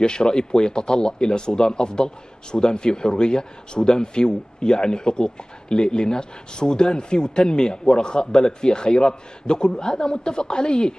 يشرئب ويتطلع إلى سودان أفضل. سودان فيه حرية سودان فيه يعني حقوق ل- للناس سودان فيه تنمية ورخاء بلد فيه خيرات ده كله هذا متفق عليه.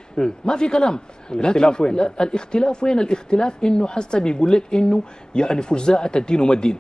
ما في كلام الاختلاف وين؟ لا الاختلاف وين الاختلاف إنه حسب بيقول لك إنه يعني فزاعة الدين وما الدين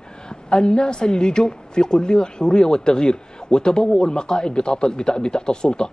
الناس اللي جو في كلية الحرية والتغيير وتبوأوا المقاعد بتاعت بتاع بتاعت السلطة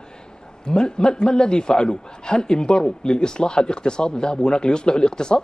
ما, ما, ما الذي فعلوا؟ هل انبروا للإصلاح الاقتصادي ذهبوا هناك ليصلحوا الاقتصاد؟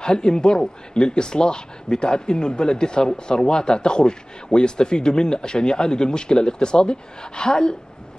هل انبروا للإصلاح بتاعت إنه البلد دي ثرو- ثرواتها تخرج ويستفيدوا منها عشان يعالجوا المشكلة الاقتصادي؟ هل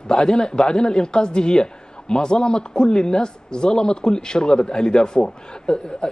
بعدين بعدين الإنقاذ دي هي ما ظلمت كل الناس ظلمت كل شرغبة أهل دارفور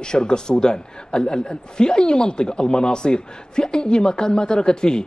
شرق السودان ال- ال- في أي منطقة المناصير في أي مكان ما تركت فيه.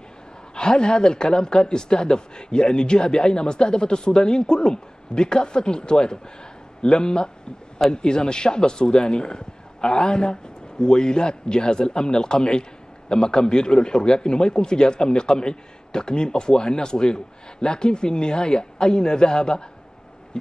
هل هذا الكلام كان استهدف يعني جهة بعينها ما استهدفت السودانيين كلهم؟ بكافة مستوياتهم. لما إذا الشعب السوداني عانى ويلات جهاز الأمن القمعي. لما كان بيدعو للحريات إنه ما يكون في جهاز أمني قمعي تكميم أفواه الناس وغيره. لكن في النهاية أين ذهب؟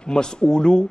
مسؤولو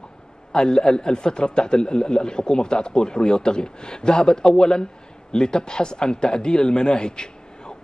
ال- ال- الفترة بتاعت ال- ال- الحكومة بتاعت قوى الحرية والتغيير. ذهبت اولا لتبحث عن تعديل المناهج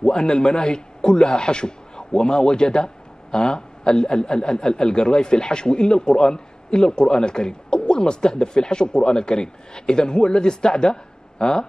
وأن المناهج كلها حشو. وما وجد آه ال- ال- ال- ال- ال- القراي في الحشو إلا القرآن إلا القرآن الكريم. أول ما استهدف في الحشو القرآن الكريم. اذا هو الذي استعدى آه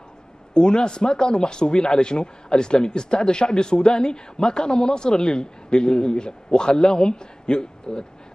وناس ما كانوا محسوبين على شنو؟ الإسلاميين. استعدى شعب سوداني ما كان مناصرا لل... لل... وخلاهم ي...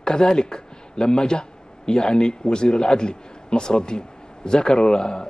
كذلك لما جاء يعني وزير العدل نصر الدين ذكر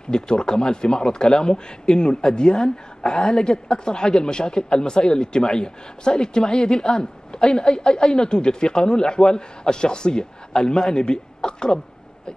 دكتور كمال في معرض كلامه إنه الأديان عالجت أكثر حاجة المشاكل المسائل الاجتماعية، المسائل الاجتماعيه دي الآن أين أين توجد؟ في قانون الأحوال الشخصية المعني بأقرب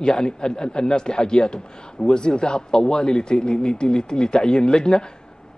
يعني ال- ال- الناس لحاجياتهم. الوزير ذهب لت- لتعيين لجنة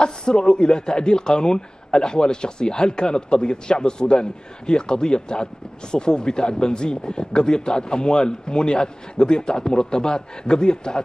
أسرعوا إلى تعديل قانون الأحوال الشخصية. هل كانت قضية الشعب السوداني هي قضية بتاعت صفوف بتاعت بنزين قضية بتاعت أموال منعت قضية بتاعت مرتبات قضية بتاعت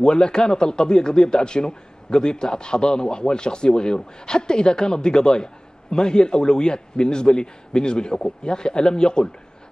ولا كانت القضية قضية بتاعت شنو؟ قضية بتاعت حضانة وأحوال شخصية وغيره. حتى إذا كانت دي قضايا ما هي الأولويات بالنسبة لي بالنسبة للحكومة؟ يا أخي ألم يقل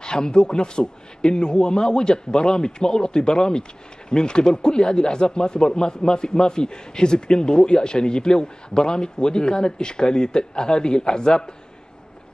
حمدوك نفسه إنه هو ما وجد برامج ما أعطي برامج من قبل. كل هذه الأحزاب ما في ما في ما في, ما في حزب عنده رؤية عشان يجيب له برامج. ودي م. كانت إشكالية هذه الأحزاب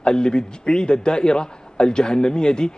اللي بتعيد الدائرة الجهنمية دي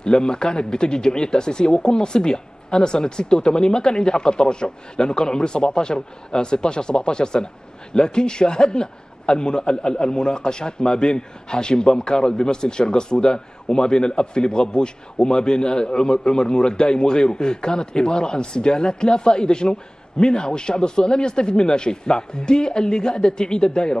لما كانت بتجي الجمعية التأسيسية. وكنا صبية. أنا سنة 86 ما كان عندي حق الترشح لأنه كان عمري 17 آه، 16 17 سنة. لكن شاهدنا المناقشات ما بين هاشم بامكار اللي بيمثل شرق السودان وما بين الأب فيليب غبوش وما بين آه، عمر عمر نور الدايم وغيره. كانت عبارة عن سجالات لا فائدة شنو؟ منها والشعب السوداني لم يستفيد منها شيء. نعم. دي اللي قاعدة تعيد الدائرة.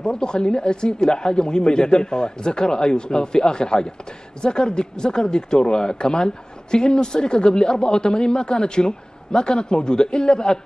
برضه خليني اسير إلى حاجة مهمة جدا. ذكرها أيوه في آخر حاجة. ذكر دك ذكر دكتور آه، كمال في إنه السرقة قبل 84 ما كانت شنو؟ ما كانت موجودة إلا بعد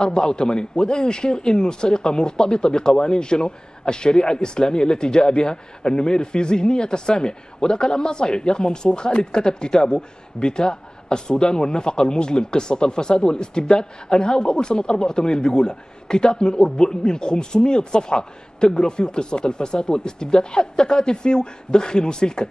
84 وده يشير إنه السرقة مرتبطة بقوانين شنو؟ الشريعة الإسلامية التي جاء بها النمير في ذهنية السامع. وده كلام ما صحيح. يا أخي منصور خالد كتب كتابه بتاع السودان والنفق المظلم قصة الفساد والاستبداد. أنهاه قبل سنة 84 اللي بيقولها. كتاب من أربع من 500 صفحة تقرأ فيه قصة الفساد والاستبداد. حتى كاتب فيه دخنوا سلكت.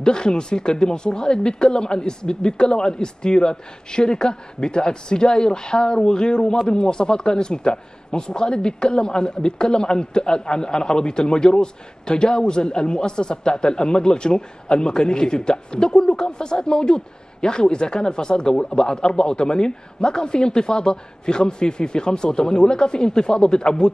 دخنوا سلكت دي منصور خالد بيتكلم عن إس- بيتكلم عن استيراد شركة بتاعت سجاير حار وغيره ما بالمواصفات كان اسمه بتاع منصور خالد بيتكلم عن بيتكلم عن عن عن عربية المجروس تجاوز المؤسسة بتاعت النقل شنو؟ الميكانيكي في بتاع. ده كله كان فساد موجود. يا أخي وإذا كان الفساد قبل بعد 84 ما كان في انتفاضة في خم في في في 85 ولا كان في انتفاضة ضد عبود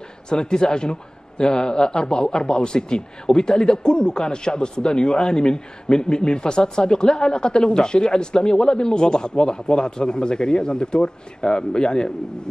سنة 9 شنو؟ آه، أربعة- 64 وبالتالي ده كله كان الشعب السوداني يعاني من من من فساد سابق لا علاقة له بالشريعة الإسلامية ولا بالنصوص. وضحت وضحت وضحت أستاذ محمد زكريا. اذا دكتور آه، يعني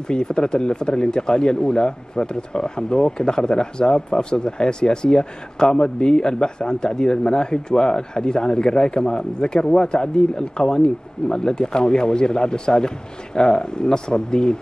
في فترة الفترة الانتقالية الأولى فترة حمدوك دخلت الأحزاب فأفسدت الحياة السياسية قامت بالبحث عن تعديل المناهج والحديث عن القرايه كما ذكر وتعديل القوانين التي قام بها وزير العدل السابق آه، نصر الدين.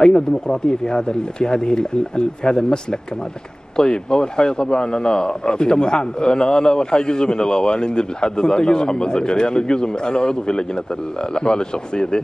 أين الديمقراطية في هذا في هذه في هذا المسلك كما ذكر؟ طيب أول حاجة طبعا أنا أنت محامي. أنا أنا أول حاجة جزء من القوانين دي عنها جزء محمد زكريا. أنا. جزء من أنا عضو في لجنة ال- الأحوال الشخصية دي.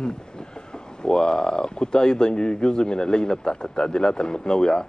وكنت أيضا جزء من اللجنة بتاعت التعديلات المتنوعة.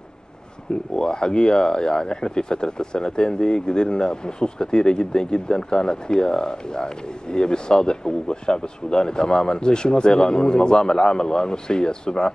وحقيقة يعني إحنا في فترة السنتين دي قدرنا بنصوص كثيرة جدا جدا كانت هي يعني هي بتصادر حقوق الشعب السوداني تماما. زي شنو زي قانون؟ النظام العام القانون السيء السمعه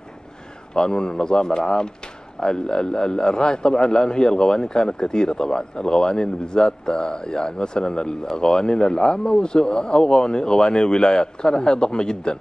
قانون النظام العام. ال- ال- ال- الرأي طبعا لأنه هي القوانين كانت كثيرة طبعا. القوانين بالذات آه، يعني مثلا القوانين العامة أو قوانين قوانين الولايات كانت حاجة ضخمة جدا.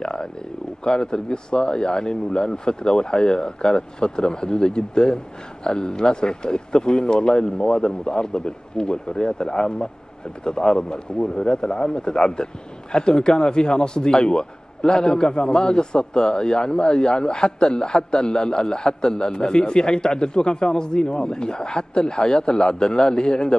يعني وكانت القصة يعني إنه لأن الفترة أول حاجة كانت فترة محدودة جدا الناس اكتفوا إنه والله المواد المتعارضة بالحقوق والحريات العامة اللي بتتعارض مع الحقوق والحريات العامة تتعدل. حتى وان كان فيها نص ديني أيوه. لا لا كان ما قصة يعني ما يعني حتى ال حتى ال ال حتى ال في في حاجات تعدلتوها كان فيها نص ديني واضح حتى الحاجات اللي عدلناها اللي هي عندها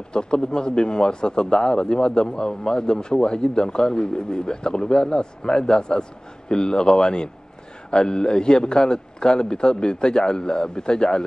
بترتبط مثلا بممارسة الدعارة دي مادة مادة مشوهة جدا كانوا بي- بي- بيحتقلوا بها الناس ما عندها أساس في القوانين. ال- هي كانت كانت بت- بتجعل بتجعل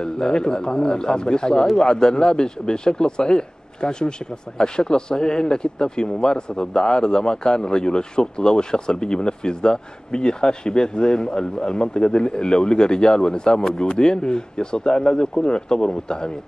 القصة. أيوه عدلناها بالشكل الصحيح كان شنو الشكل الصحيح؟ الشكل الصحيح إنك أنت في ممارسة الدعارة زمان كان رجل الشرطه ده والشخص اللي بيجي بينفذ ده بيجي خاشي بيت زي الم- المنطقة دي لو لقى رجال ونساء موجودين. يستطيع الناس كلهم يعتبروا متهمين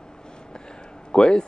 كويس.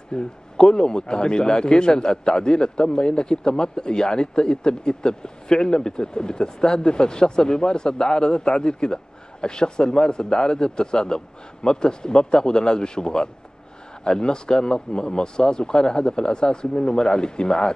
كلهم متهمين لكن التعديل التم إنك أنت ما بت... يعني انت انت أنت فعلا بت... بتستهدف الشخص اللي بيمارس الدعارة ده التعديل كده الشخص اللي مارس الدعارة ده بتستهدفه ما بتست... ما بتاخذ الناس بالشبهات النص كان نص مصاص وكان الهدف الأساسي منه منع الاجتماعات.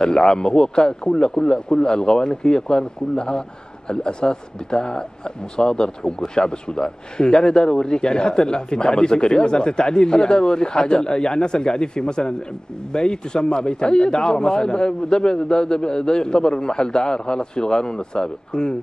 العامه هو كان كل كل كل القوانين هي كانت كلها الأساس بتاع مصادرة حقوق الشعب السوداني. مم. يعني ده أوريك يعني حتى في التعديل في, في زكريا. مساله التعديل أنا يعني ده أوريك حتى حاجة. ال- يعني الناس اللي قاعدين في مثلا بيت يسمى بيت أي الدعاره مثلا. ده بي- ده ده, ده يعتبر المحل دعارة خلاص في القانون السابق.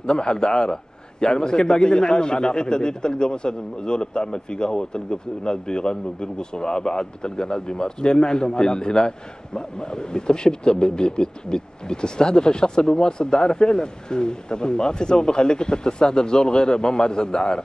ده محل دعارة. يعني مثلا خاشي في علاقة في الحته دي ده. بتلقى مثلا زول بتعمل في قهوة تلقى ناس بيغنوا بيرقصوا مع بعض بتلقى ناس بيمارسوا. ديل ما عندهم علاقة. هنا ما ما بتمشي بت بت بت بت بتستهدف الشخص اللي بيمارس الدعارة فعلا. انت ما في سبب يخليك أنت تستهدف زول غير ما مارس الدعارة.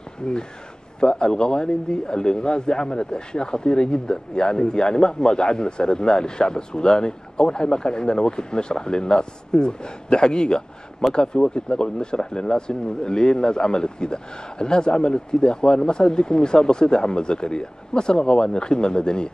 فالقوانين دي الانغاز دي عملت أشياء خطيرة جدا. يعني مم. يعني مهما قعدنا سردناها للشعب السوداني أول حاجة ما كان عندنا وقت نشرح للناس. دي حقيقة. ما كان في وقت نقعد نشرح للناس إنه ليه الناس عملت كده. الناس عملت كده يا إخوان. مثلا أديكم مثال بسيط يا محمد زكريا. مثلا قوانين الخدمة المدنية.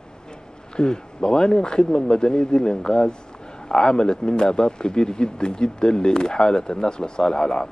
قوانين الخدمة المدنية دي الإنغاز عملت منها باب كبير جدا جدا لإحالة الناس للصالح العام.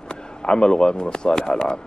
عملوا قانون الصالح العام.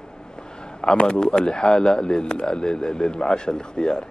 عملوا الإحالة لل- لل- للمعاش الاختياري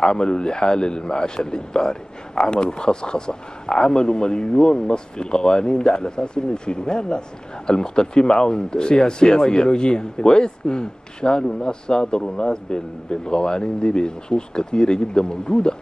عملوا الإحالة للمعاش الإجباري عملوا الخصخصة عملوا مليون نص في القوانين ده على أساس إنه يشيلوا بها الناس المختلفين معاهم سياسيا وايديولوجيا كده. كويس مم. شالوا ناس صادروا ناس بال- بالقوانين دي بنصوص كثيرة جدا موجودة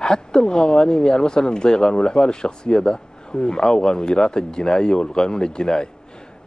حتى القوانين يعني مثلا زي قانون الأحوال الشخصية ده. ومعاه قانون الاجراءات الجنائية والقانون الجنائي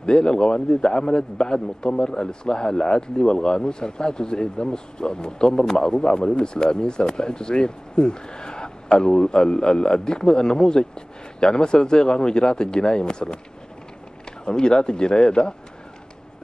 ديل القوانين دي اتعملت بعد مؤتمر الإصلاح العدلي والقانون سنة 91 ده مس- مؤتمر معروف عملوه الاسلاميين سنة 91 مم. ال- ال- ال- أديك النموذج. يعني مثلا زي قانون الاجراءات الجنائي مثلا. قانون الاجراءات الجنائيه ده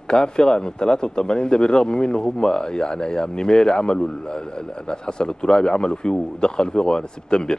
كان في قانون 83 ده بالرغم من إنه هم يعني أيام نميري عملوا ال- ال- الناس حسن الترابي عملوا فيه دخلوا فيه قوانين سبتمبر.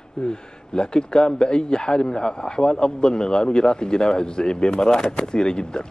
لكن كان بأي حال من الاحوال أفضل من قانون اجراءات الجناية 91 بمراحل كثيرة جدا.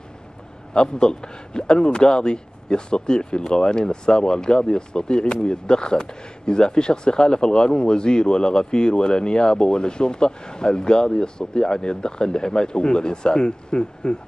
أفضل لأنه القاضي يستطيع في القوانين السابقة القاضي يستطيع إنه يتدخل. إذا في شخص خالف القانون وزير ولا غفير ولا نيابة ولا شرطه القاضي يستطيع أن يتدخل لحماية حقوق.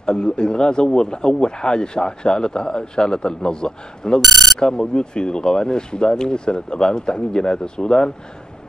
الإنغاز أول أول حاجة شع- شالتها شالت النظة، النظة كان موجود في القوانين السودانية سنة قانون تحقيق جنايات السودان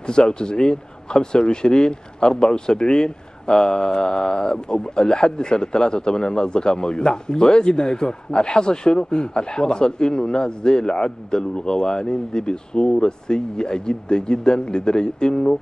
99 25 74 آه لحد سنة 83 النظه كان موجود نعم كويس؟ جدا يا دكتور الحصل شنو؟ الحصل إنه ناس ديل عدلوا القوانين دي بصورة سيئة جدا جدا لدرجة إنه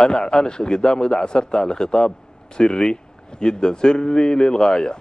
أنا أنا قدامك ده عثرت على خطاب سري جدا سري للغاية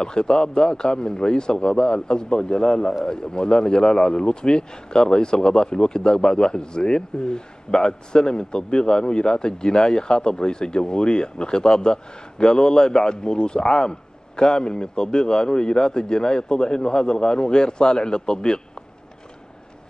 الخطاب ده كان من رئيس القضاء الاسبق جلال مولانا جلال علي اللطفي كان رئيس القضاء في الوقت ده بعد 91 مم. بعد سنة من تطبيق قانون اجراءات الجناية خاطب رئيس الجمهورية بالخطاب ده قال والله بعد مرور عام كامل من تطبيق قانون اجراءات الجناية اتضح إنه هذا القانون غير صالح للتطبيق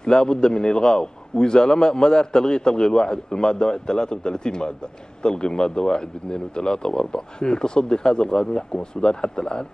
لا بد من الغائه وإذا لما ما دار تلغي تلغي الواحد المادة واحد 33 مادة تلغي المادة واحد باثنين وثلاثة وأربعة. هل تصدق هذا القانون يحكم السودان حتى الآن؟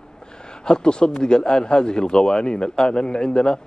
هل تصدق الآن هذه القوانين؟ الآن إن عندنا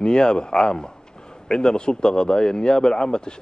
نيابة عامة عندنا سلطة قضائية النيابة العامة تش...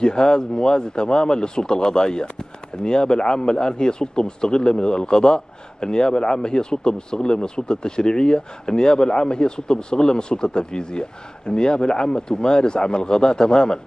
جهاز موازي تماما للسلطة القضائية. النيابة العامة الآن هي سلطة مستقله من القضاء النيابة العامة هي سلطة مستقله من السلطة التشريعية النيابة العامة هي سلطة مستقله من السلطة التنفيذية. النيابة العامة تمارس عمل القضاء تماما.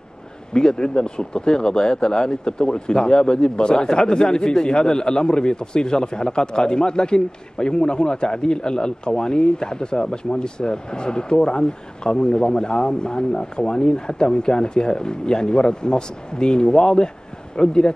بقت عندنا سلطتين قضايات الآن أنت بتقعد في نعم. النيابة دي بمراحل سنتحدث يعني في, في هذا. الأمر بتفصيل إن شاء الله في حلقات قادمات لكن ما يهمنا هنا تعديل ال- القوانين تحدث باشمهندس تحدث الدكتور عن قانون النظام العام عن قوانين حتى وإن كان فيها يعني ورد نص ديني واضح عدلت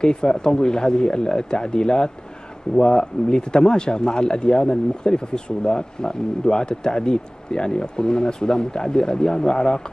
كيف تنظر إلى هذه التعديلات ولتتماشى مع الأديان المختلفة في السودان دعاة التعديل يعني يقولون أن السودان متعدد الأديان والاعراق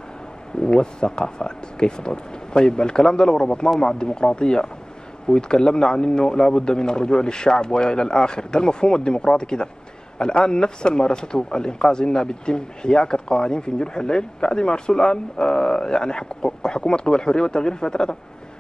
والثقافات. كيف تنظر؟ طيب الكلام ده لو ربطناه مع الديمقراطية ويتكلمنا عن إنه لابد من الرجوع للشعب وإلى الآخر. ده المفهوم الديمقراطي كده. الآن نفس اللي الإنقاذ انها بتتم حياكه قوانين في جرح الليل. قاعد يمارسوه الآن آه يعني حك- حكومة قوى الحرية والتغيير في فترتها.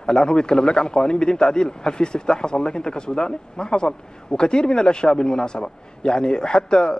الآن هو بيتكلم لك عن قوانين بيتم تعديلها هل في استفتاء حصل لك أنت كسوداني؟ ما حصل. وكثير من الأشياء بالمناسبة. يعني حتى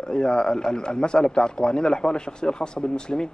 المسألة بتاعت قوانين الأحوال الشخصية الخاصة بالمسلمين.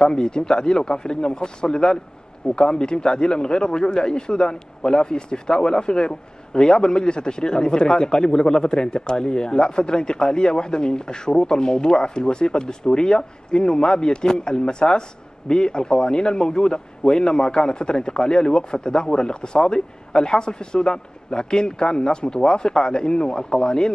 كان بيتم تعديلها وكان في لجنة مخصصة لذلك وكان بيتم تعديلها من غير الرجوع لأي سوداني ولا في استفتاء ولا في غيره. غياب المجلس التشريعي يعني فترة انتقالية بقول لك والله فترة انتقالية يعني. لا فترة انتقالية واحدة من الشروط الموضوعة في الوثيقة الدستورية إنه ما بيتم المساس بالقوانين الموجودة وإنما كانت فترة انتقالية لوقف التدهور الاقتصادي الحاصل في السودان. لكن كان الناس متوافقة على إنه القوانين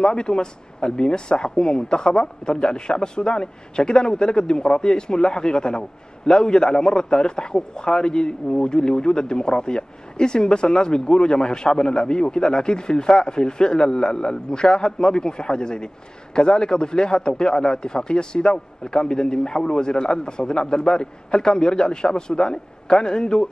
ما بتمس اللي بيمسها حكومة منتخبة بترجع للشعب السوداني. عشان كده أنا قلت لك الديمقراطية اسم لا حقيقة له. لا يوجد على مر التاريخ تحقق خارجي وجود لوجود الديمقراطية. اسم بس الناس بتقولوا جماهير شعبنا الأبي وكده لكن في في الفعل ال- ال- المشاهد ما بيكون في حاجة زي دي. كذلك اضيف لها التوقيع على اتفاقية السيداو. اللي كان بيدندن حوله وزير العدل الدين عبد الباري؟ هل كان بيرجع للشعب السوداني؟ كان عنده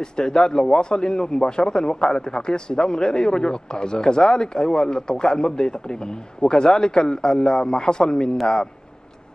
استعداد لو واصل إنه مباشرة يوقع على اتفاقية السيداو من غير أي رجوع. كذلك أيوه التوقيع المبدئي تقريبا. وكذلك ال- ال- ما حصل من آه،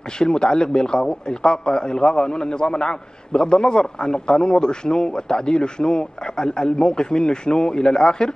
الشيء المتعلق بإلغاء إلغاء إلغاء قانون النظام العام. بغض النظر عن القانون وضعه شنو التعديل شنو ال- الموقف منه شنو إلى الآخر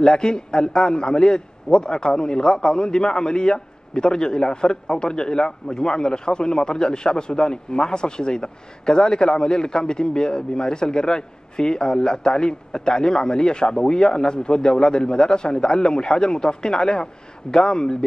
لكن الآن عملية وضع قانون إلغاء قانون دي ما عملية بترجع إلى فرد أو ترجع إلى مجموعة من الأشخاص وإنما ترجع للشعب السوداني. ما حصل شيء زي ده. كذلك العملية اللي كان بيتم بي- بيمارسها القراي في ال- التعليم. التعليم عملية شعبوية الناس بتودي اولادها للمدارس عشان يتعلموا الحاجة المتفقين عليها. قام.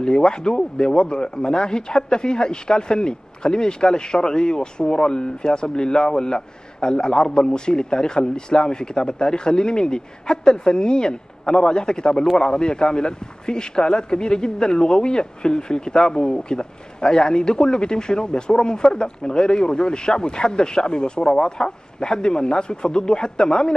لوحده بوضع مناهج حتى فيها إشكال فني. خليه من الإشكال الشرعي والصورة اللي فيها سبل الله ولا ال- العرض المسيء للتاريخ الإسلامي في كتاب التاريخ. خليني من دي. حتى فنيا أنا راجعت كتاب اللغة العربية كاملا. في إشكالات كبيرة جدا لغوية في في الكتاب وكده يعني ده كله بيتم شنو؟ بصورة منفردة. من غير أي رجوع للشعب ويتحدى الشعب بصورة واضحة لحد ما الناس وقفت ضده حتى ما من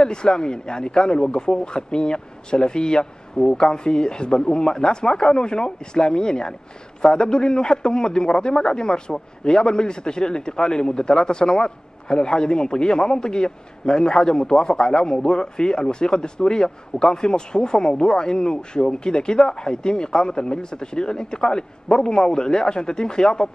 الإسلاميين. يعني كانوا اللي وقفوه ختمية سلفية وكان في حزب الأمة. ناس ما كانوا شنو؟ إسلاميين يعني. فده بدل إنه حتى هم الديمقراطية ما قاعدين يمارسوها. غياب المجلس التشريعي الانتقالي لمدة ثلاثة سنوات. هل الحاجة دي منطقية؟ ما منطقية مع إنه حاجة متوافق عليها موضوع في الوثيقة الدستورية. وكان في مصفوفة موضوع إنه يوم كده كده حيتم إقامة المجلس التشريعي الانتقالي. برضه ما وضع ليه؟ عشان تتم خياطة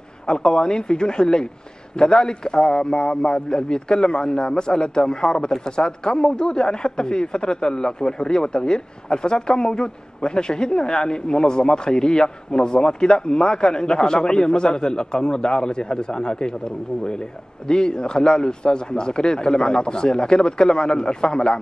القوانين في جنح الليل. كذلك آه، ما ما بيتكلم عن مسألة محاربة الفساد كان موجود يعني حتى في فترة القوى الحريه والتغيير الفساد كان موجود وإحنا شهدنا يعني منظمات خيرية منظمات كده ما كان عندها لكن شرعيا. مساله القانون الدعارة التي حدث عنها كيف تنظر إليها؟ دي خلاها الأستاذ أحمد نعم. زكريا يتكلم أيوة، عنها أيوة، تفصيلا لكن أنا بتكلم عن الفهم العام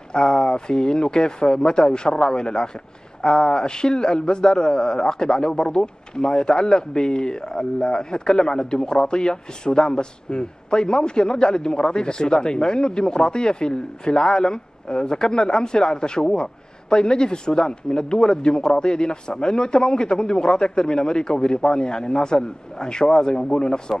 آه في إنه كيف متى يشرع والى الآخر الشيء اللي بس دار أعقب عليه برضه ما يتعلق بال إحنا نتكلم عن الديمقراطية في السودان بس. مم. طيب ما مشكلة نرجع للديمقراطية في السودان. مع إنه الديمقراطية في في العالم آه، ذكرنا الأمثلة على تشوهها. طيب نجي في السودان من الدول الديمقراطية دي نفسها. مع إنه أنت ما ممكن تكون ديمقراطي أكثر من أمريكا وبريطانيا يعني الناس اللي انشوها زي ما بيقولوا نفسهم.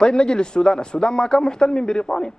طيب نجي للسودان. السودان ما كان محتل من بريطانيا.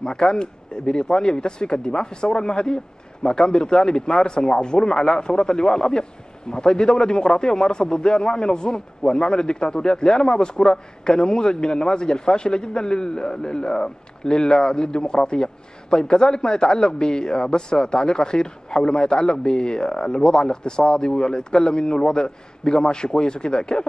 ما كان بريطانيا بتسفك الدماء في الثورة المهدية. ما كان بريطانيا بتمارس أنواع الظلم على ثورة اللواء الأبيض. ما طيب دي دولة ديمقراطية ومارست ضدها أنواع من الظلم وأنواع من الدكتاتوريات ليه أنا ما بذكرها كنموذج من النماذج الفاشلة جدا لل... لل... لل... للديمقراطية؟ طيب كذلك ما يتعلق ب بس تعليق أخير حول ما يتعلق بالوضع الاقتصادي ويتكلم إنه الوضع بقى ماشي كويس وكذا. كيف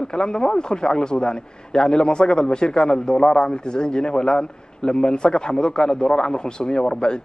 الكلام ده؟ ما بيدخل في عقل سوداني. يعني لما سقط البشير كان الدولار عامل 90 جنيه والآن لما سقط حمدوك كان الدولار عامل 540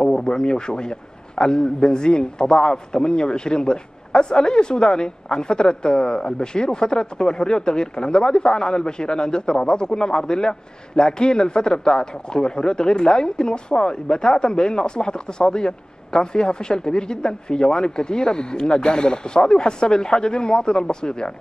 أو 400 وشوية. البنزين تضاعف 28 ضعف. أسأل أي سوداني عن فترة آه، البشير وفترة قوى الحرية والتغيير. الكلام ده ما دفاعا عن البشير. أنا عندي اعتراضات وكنا معارضين لها. لكن الفترة بتاعت قوى الحرية والتغيير لا يمكن وصفها بتاتا بأنها أصلحت اقتصاديا. كان فيها فشل كبير جدا في جوانب كثيرة من الجانب الاقتصادي وحسب الحاجة دي المواطن البسيط يعني.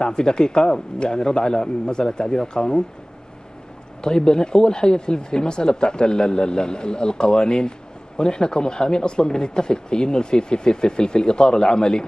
نعم في دقيقة. يعني رد على مسألة تعديل القانون. طيب أنا أول حاجة في في المسألة بتاعت ال- ال- ال- ال- القوانين ونحن كمحامين أصلا بنتفق في إنه في في في في, في, في الإطار العملي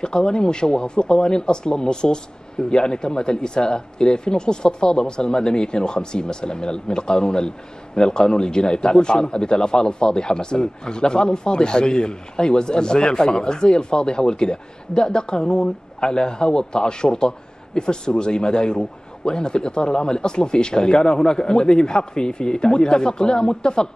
في قوانين مشوهة وفي قوانين أصلا نصوص. يعني تمت الإساءة إليه في نصوص فضفاضة مثلا المادة 152 مثلا من ال- من القانون ال- من القانون الجنائي بتاع شنو؟ بتاع الأفعال الفاضحة مثلا م. الأفعال الفاضحة الزي ال- أيوه الزي, الزي الفاضح الفاضح. الزي الفاضحة والكده ده ده قانون على هوى بتاع الشرطة بيفسروا زي ما دايروا وهنا في الإطار العملي أصلا في يعني اشكاليه كان هناك لديهم حق في في تعديل هذه متفق لا. متفق.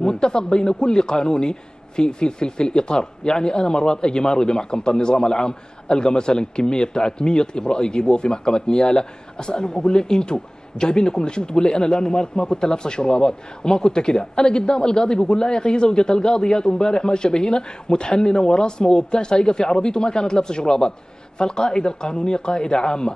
متفق بين كل قانوني في في في, في الإطار. يعني أنا مرات أجي ماري بمحكمة النظام العام ألقى مثلا كمية بتاعت 100 امرأة يجيبوها في محكمة نيالة أسألهم أقول لهم أنتوا جايبينكم ليش تقول لي أنا لأنه ما ما كنت لابسة شرابات وما كنت كده أنا قدام القاضي بيقول لا يا أخي هي زوجة القاضي جات امبارح ماشية بهنا متحننة وراسمة وبتاع سايقة في عربيته ما كانت لابسة شرابات. فالقاعدة القانونية قاعدة عامة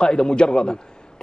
قاعدة مجردة.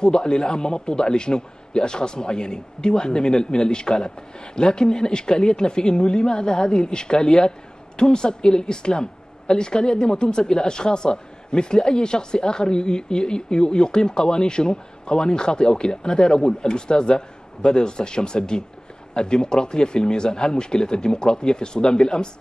توضع للعامه ما بتوضع لشنو؟ لأشخاص معينين دي واحدة من. من الإشكالات لكن إحنا إشكاليتنا في إنه لماذا هذه الإشكاليات تنسب إلى الإسلام الإشكاليات دي ما تنسب إلى أشخاص مثل أي شخص آخر يقيم قوانين شنو؟ قوانين خاطئة كده، أنا داير أقول الأستاذ ده بدأ أستاذ شمس الدين الديمقراطية في الميزان، هل مشكلة الديمقراطية في السودان بالأمس؟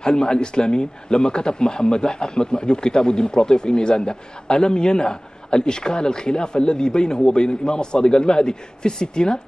هل مع الإسلاميين؟ لما كتب محمد أحمد محجوب كتابه الديمقراطية في الميزان ده، ألم ينع الإشكال الخلاف الذي بينه وبين الإمام الصادق المهدي في الستينات؟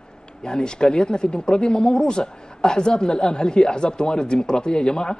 يعني إشكاليتنا في الديمقراطية ما موروثة، أحزابنا الآن هل هي أحزاب تمارس ديمقراطيه يا جماعة؟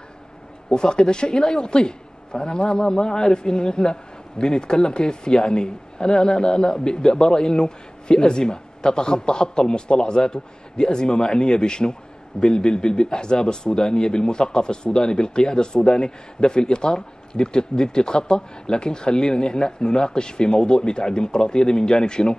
وفاقد الشيء لا يعطيه. فأنا ما ما ما عارف إنه نحن بنتكلم كيف يعني. أنا أنا أنا, أنا ب- ب- برى إنه في أزمة تتخطى حتى المصطلح ذاته. دي أزمة معنية بشنو؟ بال بال بال بالأحزاب السودانية بالمثقف السوداني بالقيادة السوداني ده في الإطار. دي بتت دي بتتخطى. لكن خلينا نحن نناقش في موضوع بتاع الديمقراطية ده من جانب شنو؟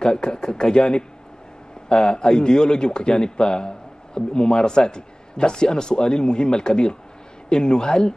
ك ك ك- كجانب آه ايديولوجي وكجانب آه ممارساتي. بس أنا سؤالي المهم الكبير إنه هل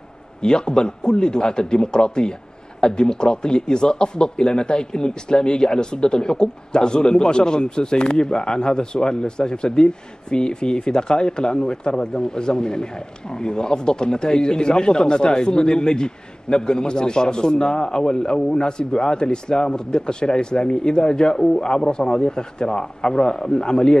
يقبل كل دعاة الديمقراطية الديمقراطية. إذا أفضت إلى نتائج إنه الإسلام يجي على سدة الحكم نعم، مباشرة سيجيب عن هذا السؤال الأستاذ شمس الدين في في في دقائق لأنه اقترب الزمن- من النهاية. إذا أفضت النتائج إذا- إذا أفضت النتائج السنة بدون- نجي نبقى نمثل إذا صار الشعب السنة. أو أو ناس دعاة الإسلام وتطبيق الشريعة الإسلامية إذا جاءوا عبر صناديق اختراع عبر عملية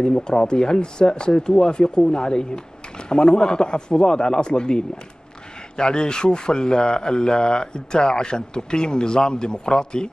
ديمقراطية هل ستوافقون عليهم؟ أم أن هناك تحفظات على أصل الدين يعني. يعني شوف ال ال انت عشان تقيم نظام ديمقراطي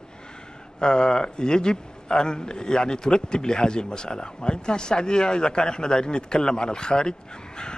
آه، يجب أن يعني ترتب لهذه المسألة. ما انت السعودية إذا كان إحنا دايرين نتكلم عن الخارج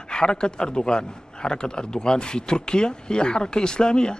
حركة أردوغان حركة أردوغان في تركيا هي حركة إسلامية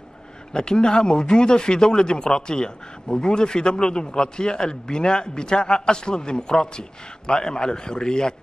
لكنها موجودة في دولة ديمقراطية موجودة في دولة ديمقراطية البناء بتاعها أصلا ديمقراطي قائم على الحريات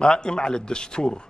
قائم على الدستور.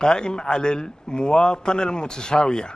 قائم على المواطنة المتساوية.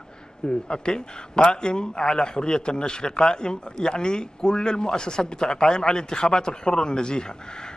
أوكي؟ قائم على حرية النشر قائم يعني كل المؤسسات بتاع قائم على الانتخابات الحرة النزيهة.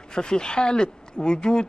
ففي حالة وجود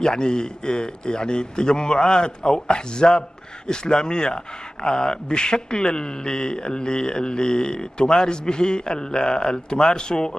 يعني يعني تجمعات أو أحزاب إسلامية آه، بالشكل اللي اللي اللي تمارس به تمارسه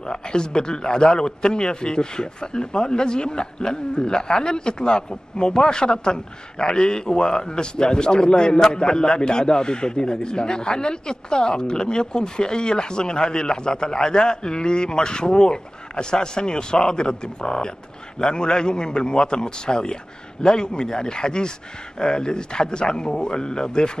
حزب العدالة والتنمية في في تركيا. فالذي يمنع لن لا على الإطلاق مباشرة يعني ونست- يعني الأمر لا يتعلق بالعداء ضد الدين الإسلامي لا على الإطلاق لم يكن في أي لحظة من هذه اللحظات العداء لمشروع أساسا يصادر الديمقراطيات لأنه لا يؤمن بالمواطنة المتساوية. لا يؤمن. يعني الحديث آه، الذي تحدث عنه الضيف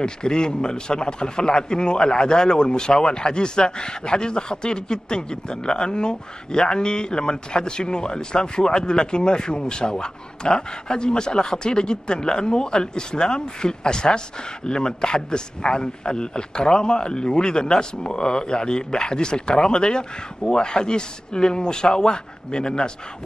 الكريم الأستاذ محمد خلف الله عن أنه العدالة والمساواة. الحديث ده الحديث ده خطير جدا جدا. لأنه يعني لما نتحدث أنه الإسلام فيه عدل لكن ما فيه مساواة. ها؟ هذه مسألة خطيرة جدا لأنه الإسلام في الأساس لما نتحدث عن ال- الكرامة اللي ولد الناس آه، يعني بحديث الكرامة دي هو حديث للمساواة بين الناس.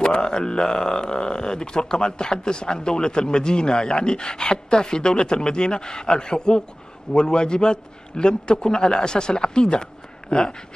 والدكتور كمال تحدث عن دولة المدينة يعني حتى في دولة المدينة الحقوق والواجبات لم تكن على أساس العقيدة.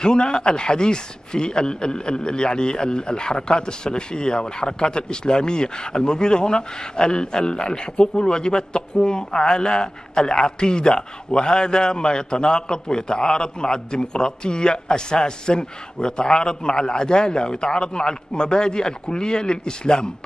هنا الحديث في ال ال ال يعني ال- الحركات السلفية والحركات الإسلامية الموجودة هنا ال- ال- الحقوق والواجبات تقوم على العقيدة وهذا ما يتناقض ويتعارض مع الديمقراطية أساسا ويتعارض مع العدالة ويتعارض مع المبادئ الكلية للإسلام.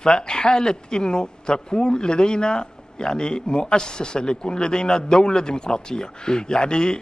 فحالة إنه تكون لدينا يعني مؤسسة ليكون لدينا دولة ديمقراطية. يعني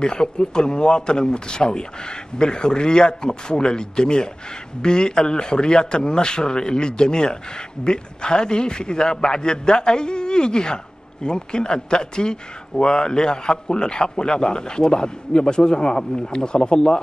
بحقوق المواطن المتساوية بالحريات مكفولة للجميع بالحريات النشر للجميع هذه في إذا بعد يد أي جهة. يمكن أن تأتي ولها حق كل الحق ولها كل لا الاحترام. وضحت يا باشمهندس محمد محمد خلف الله.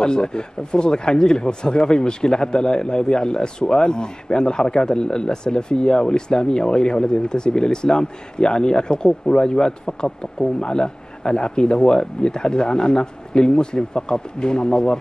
فرصتك. حنجيك لفرصتك ما في مشكلة حتى لا لا يضيع السؤال. بأن الحركات ال- ال- السلفية والإسلامية وغيرها والتي تنتسب إلى الإسلام يعني الحقوق والواجبات فقط تقوم على العقيدة. هو يتحدث عن أن للمسلم فقط دون النظر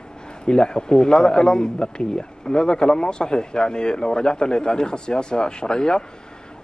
إلى حقوق لا، ده كلام- البقية. لا هذا كلام ما صحيح. يعني لو رجعت لتاريخ السياسة الشرعية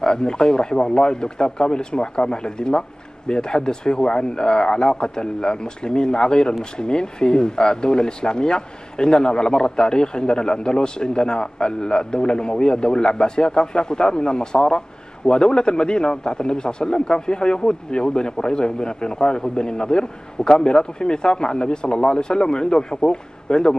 ابن القيم رحمه الله عنده كتاب كامل اسمه أحكام أهل الذمة بيتحدث فيه عن آه، علاقة المسلمين مع غير المسلمين في آه، الدولة الإسلامية. عندنا على مر التاريخ عندنا الأندلس عندنا الدولة الأموية الدولة العباسية كان فيها كتار من النصارى. ودولة المدينة بتاعت النبي صلى الله عليه وسلم كان فيها يهود يهود بني قريظة يهود بني قينقاع يهود بني النضير. وكان بيناتهم في ميثاق مع النبي صلى الله عليه وسلم وعندهم حقوق وعندهم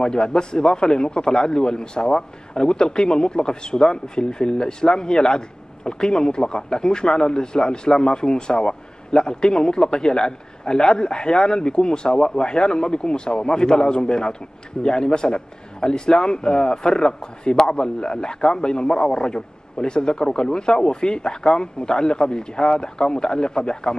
واجبات. بس إضافة لنقطة العدل والمساواة أنا قلت القيمة المطلقة في السودان في, في الإسلام هي العدل. القيمة المطلقة لكن مش معنى الإسلام, ما فيه مساواة لا القيمة المطلقة هي العدل العدل أحيانا بيكون مساواة وأحيانا ما بيكون مساواة ما في نعم. تلازم بيناتهم يعني مثلا الإسلام آه، فرق في بعض ال- الأحكام بين المرأة والرجل وليس الذكر كالأنثى وفي أحكام متعلقة بالجهاد أحكام متعلقة بأحكام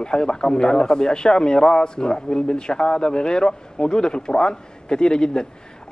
الحيض أحكام ميراث. متعلقة بأشياء ميراث نعم. بال- بالشهادة بغيره موجودة في القرآن كثيرة جدا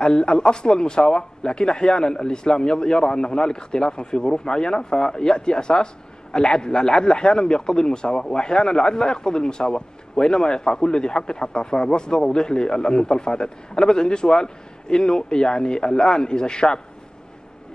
الأصل المساواة لكن أحيانا الإسلام يرى أن هنالك اختلافا في ظروف معينة فيأتي أساس العدل. العدل أحيانا بيقتضي المساواة وأحيانا العدل لا يقتضي المساواة وإنما يقع كل ذي حق حقه. فبس ده توضيح للنقطة اللي فاتت أنا بس عندي سؤال إنه يعني الآن إذا الشعب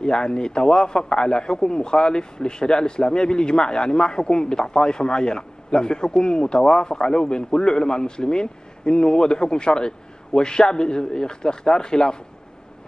يعني توافق على حكم مخالف للشريعة الإسلامية بالإجماع يعني ما حكم بتاع طائفة معينة لا في حكم متوافق عليه بين كل علماء المسلمين إنه هو ده حكم شرعي. والشعب يخت- اختار خلافه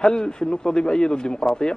هل في النقطة دي بأيدوا الديمقراطية؟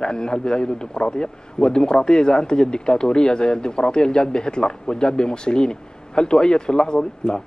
يعني هل بأيدوا الديمقراطية؟ والديمقراطية إذا أنتجت ديكتاتورية زي الديمقراطية اللي جات بهتلر والجات بموسوليني هل تؤيد في اللحظة دي؟ لا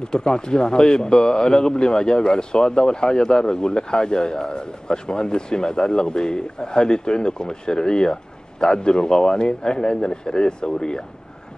دكتور كمان تجيب عن هذا طيب السؤال. آه، أنا قبل ما أجاوب على السؤال ده أول حاجة دار أقول لك حاجة يا باشمهندس فيما يتعلق ب هل أنتم عندكم الشرعية تعدلوا القوانين؟ إحنا عندنا الشرعية الثورية.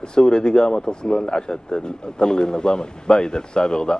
الثورة دي قامت أصلا عشان تل- تلغي النظام البائد السابق ده.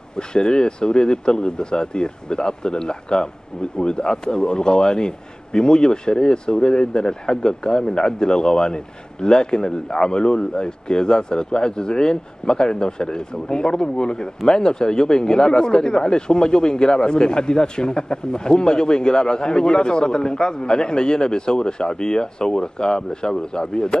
والشرعيه الثوريه دي بتلغي الدساتير بتعطل الأحكام وبتعطل القوانين. بموجب الشرعيه الثوريه عندنا الحق الكامل نعدل القوانين. لكن اللي عملوه الكيزان سنة 91 ما كان عندهم شرعيه ثوريه هم برضه بيقولوا كده ما عندهم شرعيه جو بانقلاب عسكري كده. معلش هم جو بانقلاب عسكري المحددات شنو؟ هم. جو بانقلاب عسكري بيقولوا أن بالمناسبة. إحنا جينا بثوره شعبية ثورة كامله شعبيه شعبيه ده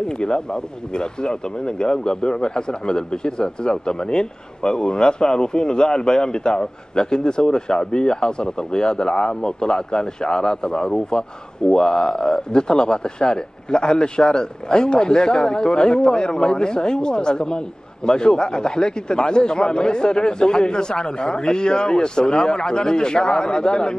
انقلاب معروف انقلاب 89 انقلاب قام به عمر حسن أحمد البشير سنة 89 و- والناس معروفين وزاع البيان بتاعه لكن دي ثورة شعبية حاصرت القيادة العامة وطلعت كانت شعاراتها معروفة ودي طلبات الشارع. لا هل الشارع أيوه لك يا. دكتور أيوه هي القوانين؟ دي- أيوه. أستاذ كمال ما شوف لا اتاح لك انت معلش نتحدث عن الحرية الشرعية والسلام والعدالة حرية، لا الشعب شعب، أنا عدالة. بتكلم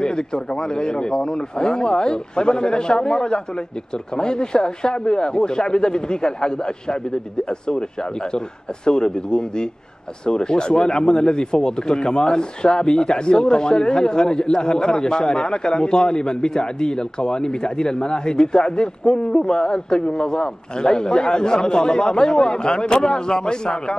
منه دكتور كمال؟ يغير عدالة. القانون الفلاني. أيوه أيوه. طيب أنا من الشعب ما رجعت لي؟ دكتور ما هي كمال. دي شع- الشعب هو الشعب ده بيديك الحق ده الشعب ده بيدي الثورة الشعب دكتور- الثورة بتقوم دي الثورة هو الشعبية سؤال عمن. الذي فوض دكتور كمال الشعب- بتعديل القوانين. هل خرج لا هل خرج ما- الشارع مطالبا بتعديل القوانين بتعديل المناهج؟ بتعديل كل ما انتج النظام لا، لا، أي لا. حاجة طيب، طلبات. أيوه. أنت طبعا. بالنظام طيب، السابق. ما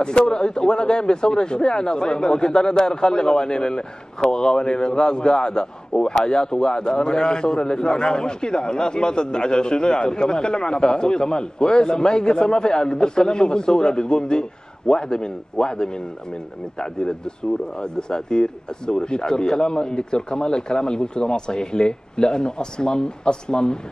الثوره وأنا قايم بثورة اشمعنى طيب، وكنت أنا داير أخلي قوانين قوانين الغاز قاعدة وحاجاته قاعدة. أنا قايم بثورة. لا؟ مش كده الناس ماتت عشان شنو يعني؟ بتكلم عن كمال. كويس. ما هي قصة ما في القصة الكلام اللي الثورة بتقوم دي. واحدة من واحدة من من من تعديل الدستور الدساتير الثورة دكتور الشعبية. كلام دكتور كمال الكلام اللي قلته ده ما صحيح ليه؟ لأنه أصلا أصلا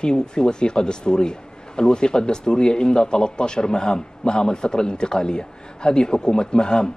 في في وثيقة دستورية. الوثيقة الدستورية عندها 13 مهام مهام الفترة الانتقالية. هذه حكومة مهام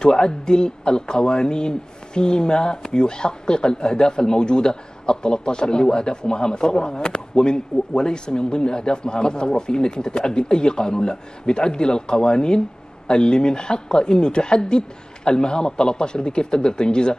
تعدل القوانين فيما يحقق الأهداف الموجودة ال 13 اللي هو أهداف ومهام الثورة. ومن وليس من ضمن أهداف مهام الثورة في إنك أنت تعدل أي قانون لا. بتعدل القوانين اللي من حقها إنه تحدد المهام ال 13 دي كيف تقدر تنجزها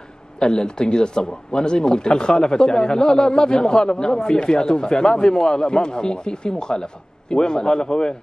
تنجيز الثورة وأنا زي ما قلت هل خالفت يعني هل لا لا ما في. مخالفة نعم،. في في ما. في مخالفة ما في في في مخالفة وين مخالفة وين؟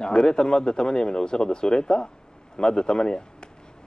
نعم. قريت المادة 8 من الوثيقه بتاعها؟ مادة 8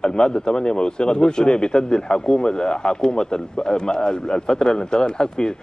المادة 8 من الدستورية شنو؟ بتدي الحكومة حكومة الف- الفترة الانتقال الحق في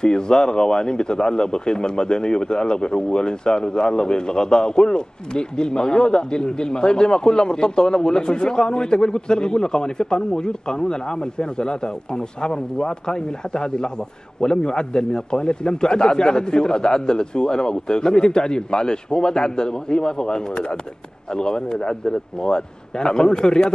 في إصدار قوانين بتتعلق بالخدمه المدنية وبتتعلق بحقوق الإنسان وتتعلق بالغذاء كله. دي, دي المهام موجودة. دي, دي المهام. طيب دي ما كلها مرتبطة وأنا بقول لك في؟ قانون أنت قبل قلت تلغي كل القوانين في قانون موجود قانون العام 2003 وقانون الصحافه والمطبوعات قائم إلى حتى هذه اللحظة ولم يعدل من القوانين التي لم تعدل في عهد فيه اتعدلت فيه أنا ما قلت لك لم يتم تعديله. معلش هو ما تعدل هي ما في قانون اتعدل القوانين اتعدلت مواد. يعني قانون الحريات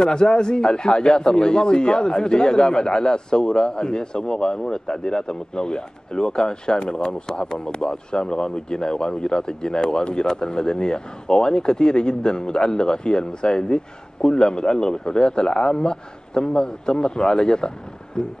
الأساسي الحاجات الرئيسية اللي هي 2003 قامت على الثورة اللي هي سموه قانون التعديلات المتنوعة اللي هو كان شامل قانون الصحافة والمطبوعات وشامل قانون الجناية وقانون اجراءات الجناية وقانون اجراءات المدنية. قوانين كثيرة جدا متعلقة فيها المسائل دي كلها متعلقة بالحريات العامة تم تمت معالجتها.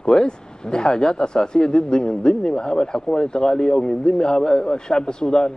كويس؟ دي حاجات أساسية ضد من ضمن مهام الحكومة الانتقالية ومن ضمن مهام الشعب السوداني.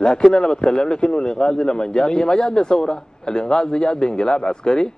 لكن أنا بتكلم لك إنه الإنغاز لما هي ما جات بثوره الإنغاز جات بانقلاب عسكري.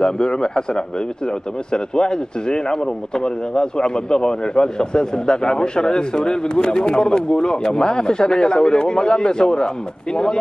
قام به عمر حسن احمد 89 سنة 91 عملوا مؤتمر الانغاز هو عمل به قوانين الاحوال الشخصية في الدافع هو عنه الشرعيه الثورية اللي بتقول دي هم. برضه بيقولوها. ما في ثورية كلامي هم قام محمد. هم ما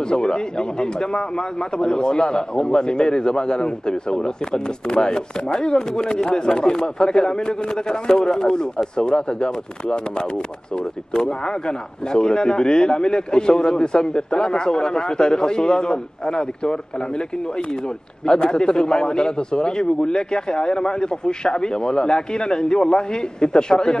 دي- محمد. ده ما ما ما تبغى مولانا هم الوثيقة- نميري زمان قالوا قمت بثوره الوثيقه ما الدستوريه هي. نفسها ما يقدر بيقول ما أنا فكر- كلامي لك انه ده كلام الثورة بيقولوا الثورات اللي قامت في السودان معروفه ثورة أكتوبر. معاك أنا وثورة ابريل وثورة. ديسمبر. أنا ثلاثة ثورات في تاريخ السودان. ده. أنا دكتور كلامي لك إنه أي زول. في تتفق معي بثلاثة ثورات؟ بيجي بيقول لك يا أخي آه أنا ما عندي تفويض شعبي يا مولانا. لكن أنا عندي والله أنت بتتفق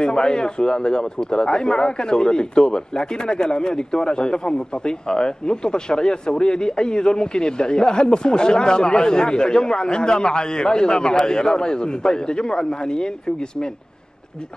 معي إن. السودان ده قامت أي ثورات أنا ثورة دي. أكتوبر لكن أنا كلامي يا دكتور عشان طيب. تفهم نقطتي آه. نقطة الشرعية الثورية دي أي زول ممكن يدعيها لا هل مفهوم الشرعية عندها معايير. عندها معايير ما عندها معايير طيب تجمع المهنيين فيه قسمين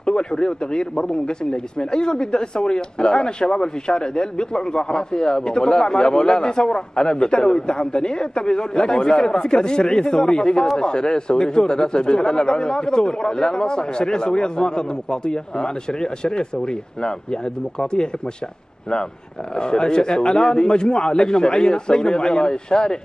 قوى الحرية والتغيير برضه منقسم لقسمين أي زول بيدعي الثورية؟ لا. الآن الشباب اللي في الشارع ديل بيطلعوا ما مظاهرات في يا انت مولانا تطلع لك مولانا. دي ثورة. أنا انت لو اتهمتني انت بزول لكن فكرة الشرعية الثورية. فكرة الشرعية الثورية دكتور، انت الناس دكتور. بيتكلم عنها. دكتور، لا ما صحيح. الشرعية الثورية صحيح. الديمقراطية. بمعنى الشرعيه الشرعية الثورية. نعم. يعني الديمقراطية هي حكم الشعب. نعم. آه، الآن مجموعة لجنة معينه لجنة معينة. الشارع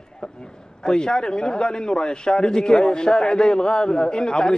طيب. الشارع منو اللي قال إنه رأي؟ الشارع بيجي كيف؟ الشارع ده التعليم- يلغى عبر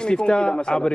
مثلا. عبر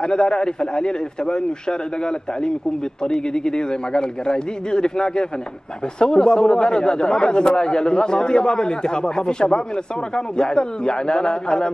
أنا داير أعرف الاليه اللي عرفتها إنه الشارع ده قال التعليم يكون بالطريقة دي كده زي ما قال القراي. دي دي عرفناها كيف نحن. بس. دارت مراجع الديمقراطية للغاية باب الانتخابات، باب شباب. من الثورة كانوا ضد يعني يعني أنا أنا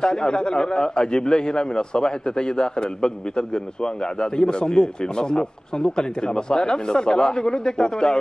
أجيب لي هنا من الصباح أنت تجي داخل البنك بتلقى النسوان قاعدات تجيب تقرا في- الصندوق في الصندوق المصحف صندوق الانتخابات. ده نفس الكلام الصباح. بيقولوا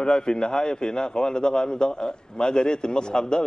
هنا في النهاية في هناك كمان ده قالوا ده ما قريت المصحف ده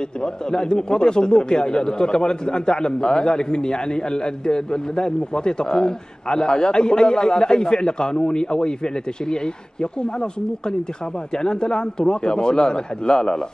لا الديمقراطيه صندوق يا, يا دكتور كمال أنت. أنت أعلم آه. بذلك مني. يعني ال- ال- ال- الديمقراطيه تقوم آه. على اي اي لا- أي. فعل قانوني أو أي فعل تشريعي يقوم على صندوق الانتخابات. يعني أنت الآن تناقض مولانا الحديث. لا لا لا.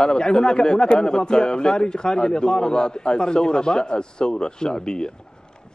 أنا يعني هناك- هناك لك خارج- خارج إطار الثورة الثورة الشعبية.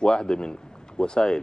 واحدة من وسائل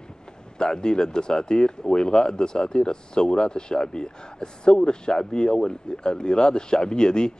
تعديل الدساتير وإلغاء الدساتير الثورات الشعبية. الثورة الشعبية أو ال- الإرادة الشعبية دي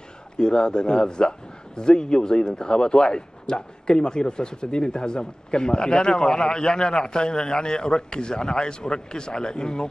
إرادة نافذه زيه وزي الانتخابات. واحد. لا كلمة أخيرة أستاذ شمس الدين انتهى الزمن. كلمة يعني أنا. أنا- يعني أنا يعني أركز أنا عايز أركز على إنه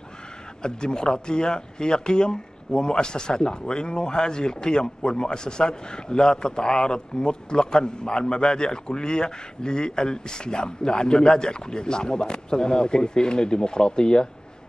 الديمقراطية هي قيم ومؤسسات نعم. وإنه هذه القيم والمؤسسات لا تتعارض مطلقا مع المبادئ الكلية للإسلام مع نعم، جميل. المبادئ الكلية نعم للإسلام. وضع محمد أقول زكريا في أن الديمقراطية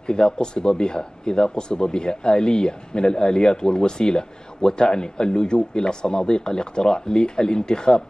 إذا قصد بها إذا قصد بها آلية من الآليات والوسيلة وتعني اللجوء إلى صناديق الاقتراع للانتخاب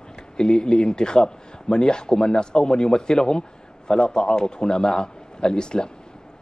لانتخاب. من يحكم الناس أو من يمثلهم فلا تعارض هنا مع الإسلام.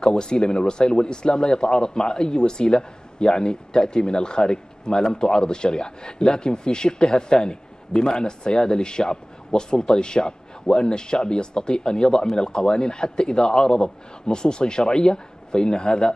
كوسيلة من الوسائل والإسلام لا يتعارض مع أي وسيلة يعني تأتي من الخارج ما لم تعارض الشريعة. لكن في شقها الثاني بمعنى السيادة للشعب والسلطة للشعب وأن الشعب يستطيع أن يضع من القوانين حتى إذا عارضت نصوصا شرعية فإن هذا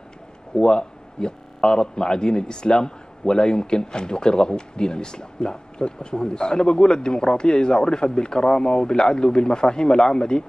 هو يتعارض مع دين الإسلام ولا يمكن أن يقره دين الإسلام لا باشمهندس أنا بقول الديمقراطية إذا عرفت بالكرامة وبالعدل وبالمفاهيم العامة دي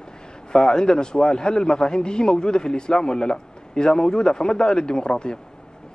فعندنا سؤال هل المفاهيم دي هي موجودة في الإسلام ولا لا؟ إذا موجودة فما الداعي للديمقراطية؟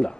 لا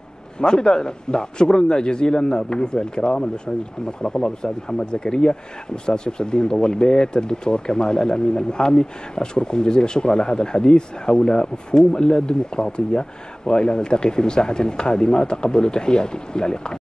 ما في داعي نعم شكرا جزيلا ضيوفي الكرام الباشمهندس محمد خلف الله الأستاذ محمد زكريا الأستاذ شمس الدين ضوى البيت الدكتور كمال الأمين المحامي. أشكركم جزيل الشكر على هذا الحديث حول مفهوم الديمقراطية وإلى نلتقي في مساحة قادمة. تقبلوا تحياتي إلى اللقاء.